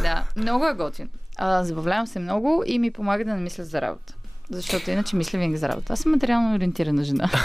Да, много е готин. А, забавлявам се много и ми помага да не мисля за работа. Защото иначе мисля винаги за работа. Аз съм материално ориентирана жена.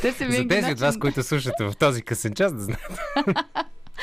Те се За тези начин... от вас, които слушате в този късен час, да знаете.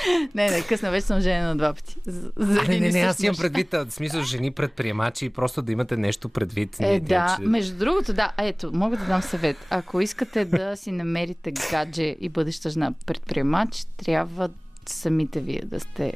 Не, не, късна вече съм жена на два пъти. За, за А, не, не, не, аз имам предвид, в смисъл жени предприемачи, просто да имате нещо предвид. Е, Не, да, че- между другото, да, ето, мога да дам съвет. Ако искате да си намерите гадже и бъдеща жена предприемач, трябва самите вие да сте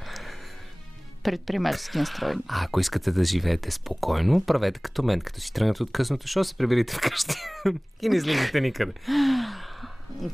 предприемачески настроени. А ако искате да живеете спокойно, правете като мен. Като си тръгнете от късното шоу, се приберите вкъщи и не излизате никъде.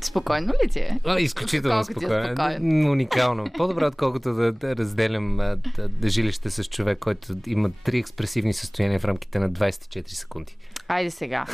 Спокойно ли ти е? А, изключително Колко ти е спокойно. Уникално. По-добре, отколкото да, да разделям да, да жилище с човек, който има три експресивни състояния в рамките на 24 секунди. Айде сега.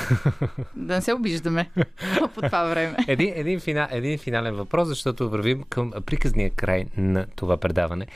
да не се обиждаме по това време. Един, един, фина, един финален въпрос, защото вървим към приказния край на това предаване.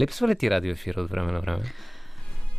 Липсва ли ти радиоефира от време на време?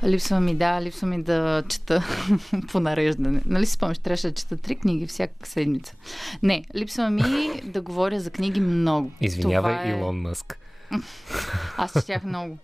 Липсва ми, да, липсва ми да чета по нареждане. Нали си спомняш, трябваше да чета три книги всяка седмица. Не, липсва ми да говоря за книги много. Извинявай, Това е... Илон Мъск. Аз четях много.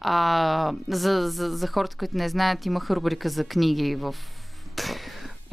А, за, за, за хората, които не знаят, имах рубрика за книги в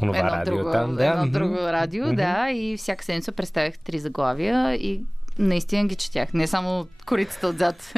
Онова едно радио друго, там, да. едно друго радио, Мгм. да, и всяка седмица представях три заглавия и наистина ги четях. Не само корицата отзад,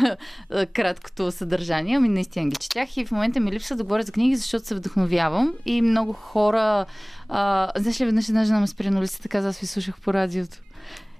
краткото съдържание, ами наистина ги четях и в момента ми липсва да говоря за книги, защото се вдъхновявам и много хора... А, знаеш ли, веднъж една жена ме спря на улицата, каза, аз ви слушах по радиото.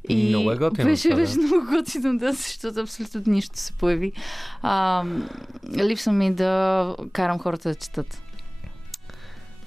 И Много е готино Беше, това, да. беше много готино, да, защото абсолютно нищо се появи. А, липсва ми да карам хората да четат.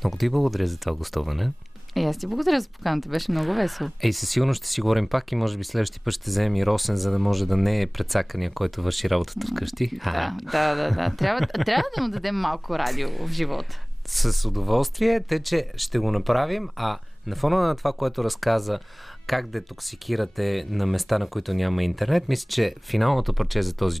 Много ти благодаря за това гостуване. И аз ти благодаря за поканата, беше много весело. Ей, със сигурност ще си говорим пак и може би следващия път ще вземем и Росен, за да може да не е прецакания, който върши работата вкъщи. Да, да, да, да. Трябва, трябва да му дадем малко радио в живота. С удоволствие, те, че ще го направим, а на фона на това, което разказа как детоксикирате на места, на които няма интернет, мисля, че финалното парче за този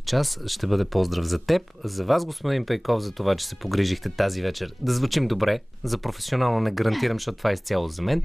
час ще бъде поздрав за теб, за вас, господин Пейков, за това, че се погрижихте тази вечер да звучим добре. За професионално не гарантирам, защото това е изцяло за мен.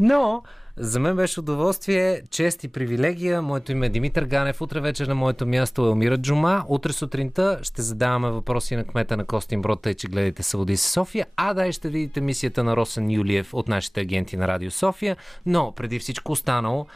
Но за мен беше удоволствие, чест и привилегия. Моето име е Димитър Ганев. Утре вечер на моето място е Елмира Джума. Утре сутринта ще задаваме въпроси на кмета на Костин Брод, тъй че гледайте Сауди София. А да, и ще видите мисията на Росен Юлиев от нашите агенти на Радио София. Но преди всичко останало,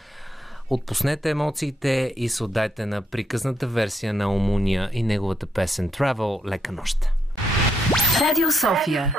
Отпуснете емоциите и се отдайте на приказната версия на Омуния и неговата песен Travel. Лека нощ! Радио София.